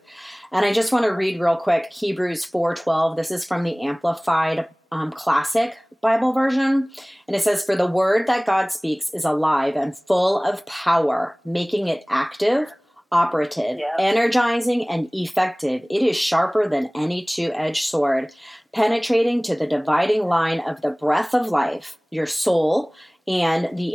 And I just want to read real quick Hebrews 4:12. This is from the Amplified um, Classic Bible version. And it says, For the word that God speaks is alive and full of power, making it active, operative, yeah. energizing, and effective. It is sharper than any two edged sword, penetrating to the dividing line of the breath of life, your soul, and the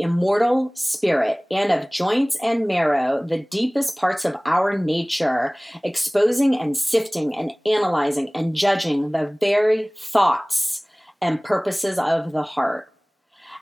immortal spirit, and of joints and marrow, the deepest parts of our nature, exposing and sifting and analyzing and judging the very thoughts and purposes of the heart.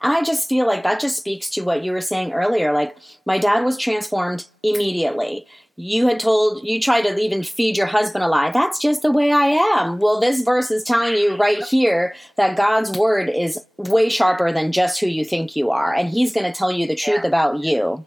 And I just feel like that just speaks to what you were saying earlier. Like, my dad was transformed immediately. You had told, you tried to even feed your husband a lie. That's just the way I am. Well, this verse is telling you right here that God's word is way sharper than just who you think you are. And he's going to tell you the truth yeah. about you.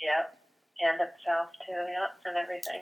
Yep. And himself, too. Yep. And everything.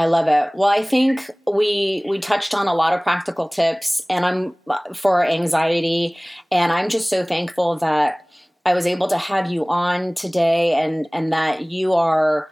I love it. Well, I think we we touched on a lot of practical tips and I'm for anxiety and I'm just so thankful that I was able to have you on today and and that you are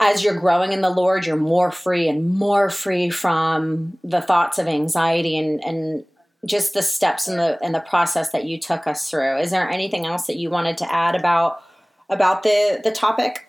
as you're growing in the Lord, you're more free and more free from the thoughts of anxiety and and just the steps and the and the process that you took us through. Is there anything else that you wanted to add about about the the topic?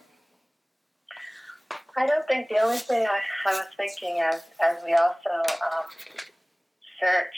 I don't think the only thing I, I was thinking as as we also um, search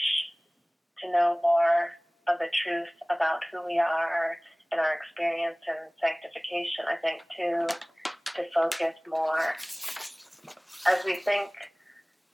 to know more of the truth about who we are and our experience in sanctification, I think too to focus more as we think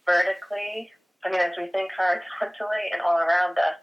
vertically. I mean, as we think horizontally and all around us,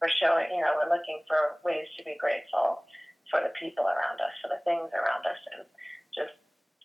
we're showing, you know, we're looking for ways to be grateful for the people around us, for the things around us, and just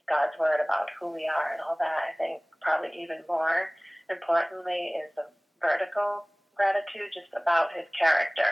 God's word about who we are and all that. I think probably even more importantly is the vertical gratitude, just about His character.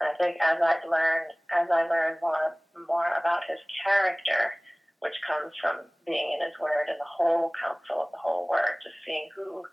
And I think as I've learned, as I learn more more about His character, which comes from being in His Word and the whole counsel of the whole Word, just seeing who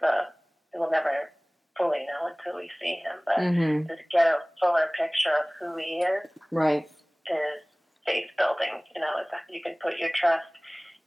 the we'll never fully know until we see Him, but mm-hmm. just get a fuller picture of who He is. Right. Is faith building. You know, you can put your trust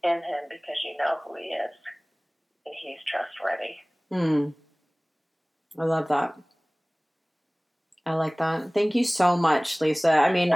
in him because you know who he is and he's trustworthy. Hmm. I love that. I like that. Thank you so much, Lisa. I mean,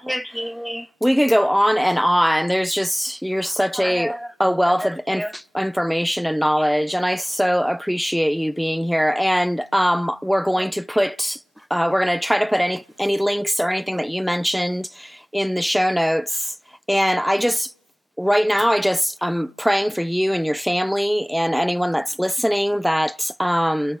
you, we could go on and on. There's just you're such a a wealth of inf- information and knowledge, and I so appreciate you being here. And um, we're going to put uh, we're going to try to put any any links or anything that you mentioned in the show notes. And I just right now, I just I'm praying for you and your family and anyone that's listening that. Um,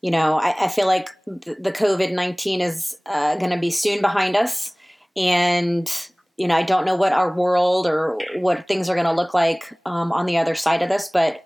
you know, I, I feel like the, the COVID 19 is uh, going to be soon behind us. And, you know, I don't know what our world or what things are going to look like um, on the other side of this, but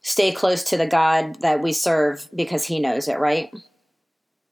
stay close to the God that we serve because He knows it, right.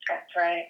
That's right.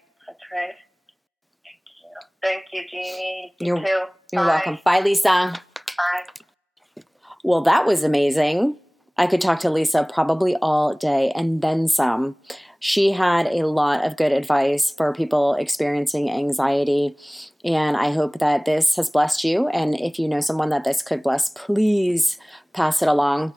Thank you. Jeannie. You you're, too. You're Bye. welcome. Bye, Lisa. Bye. Well, that was amazing. I could talk to Lisa probably all day and then some. She had a lot of good advice for people experiencing anxiety. And I hope that this has blessed you. And if you know someone that this could bless, please pass it along.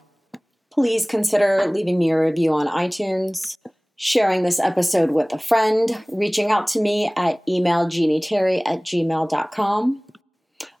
Please consider leaving me a review on iTunes, sharing this episode with a friend, reaching out to me at emailjeannieterry at gmail.com.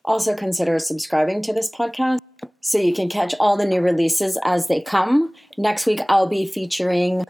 Also, consider subscribing to this podcast so you can catch all the new releases as they come. Next week, I'll be featuring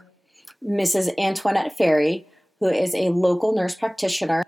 Mrs. Antoinette Ferry, who is a local nurse practitioner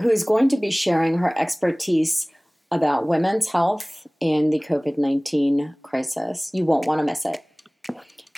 who is going to be sharing her expertise about women's health and the COVID 19 crisis. You won't want to miss it.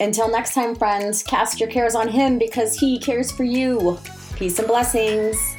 Until next time, friends, cast your cares on Him because He cares for you. Peace and blessings.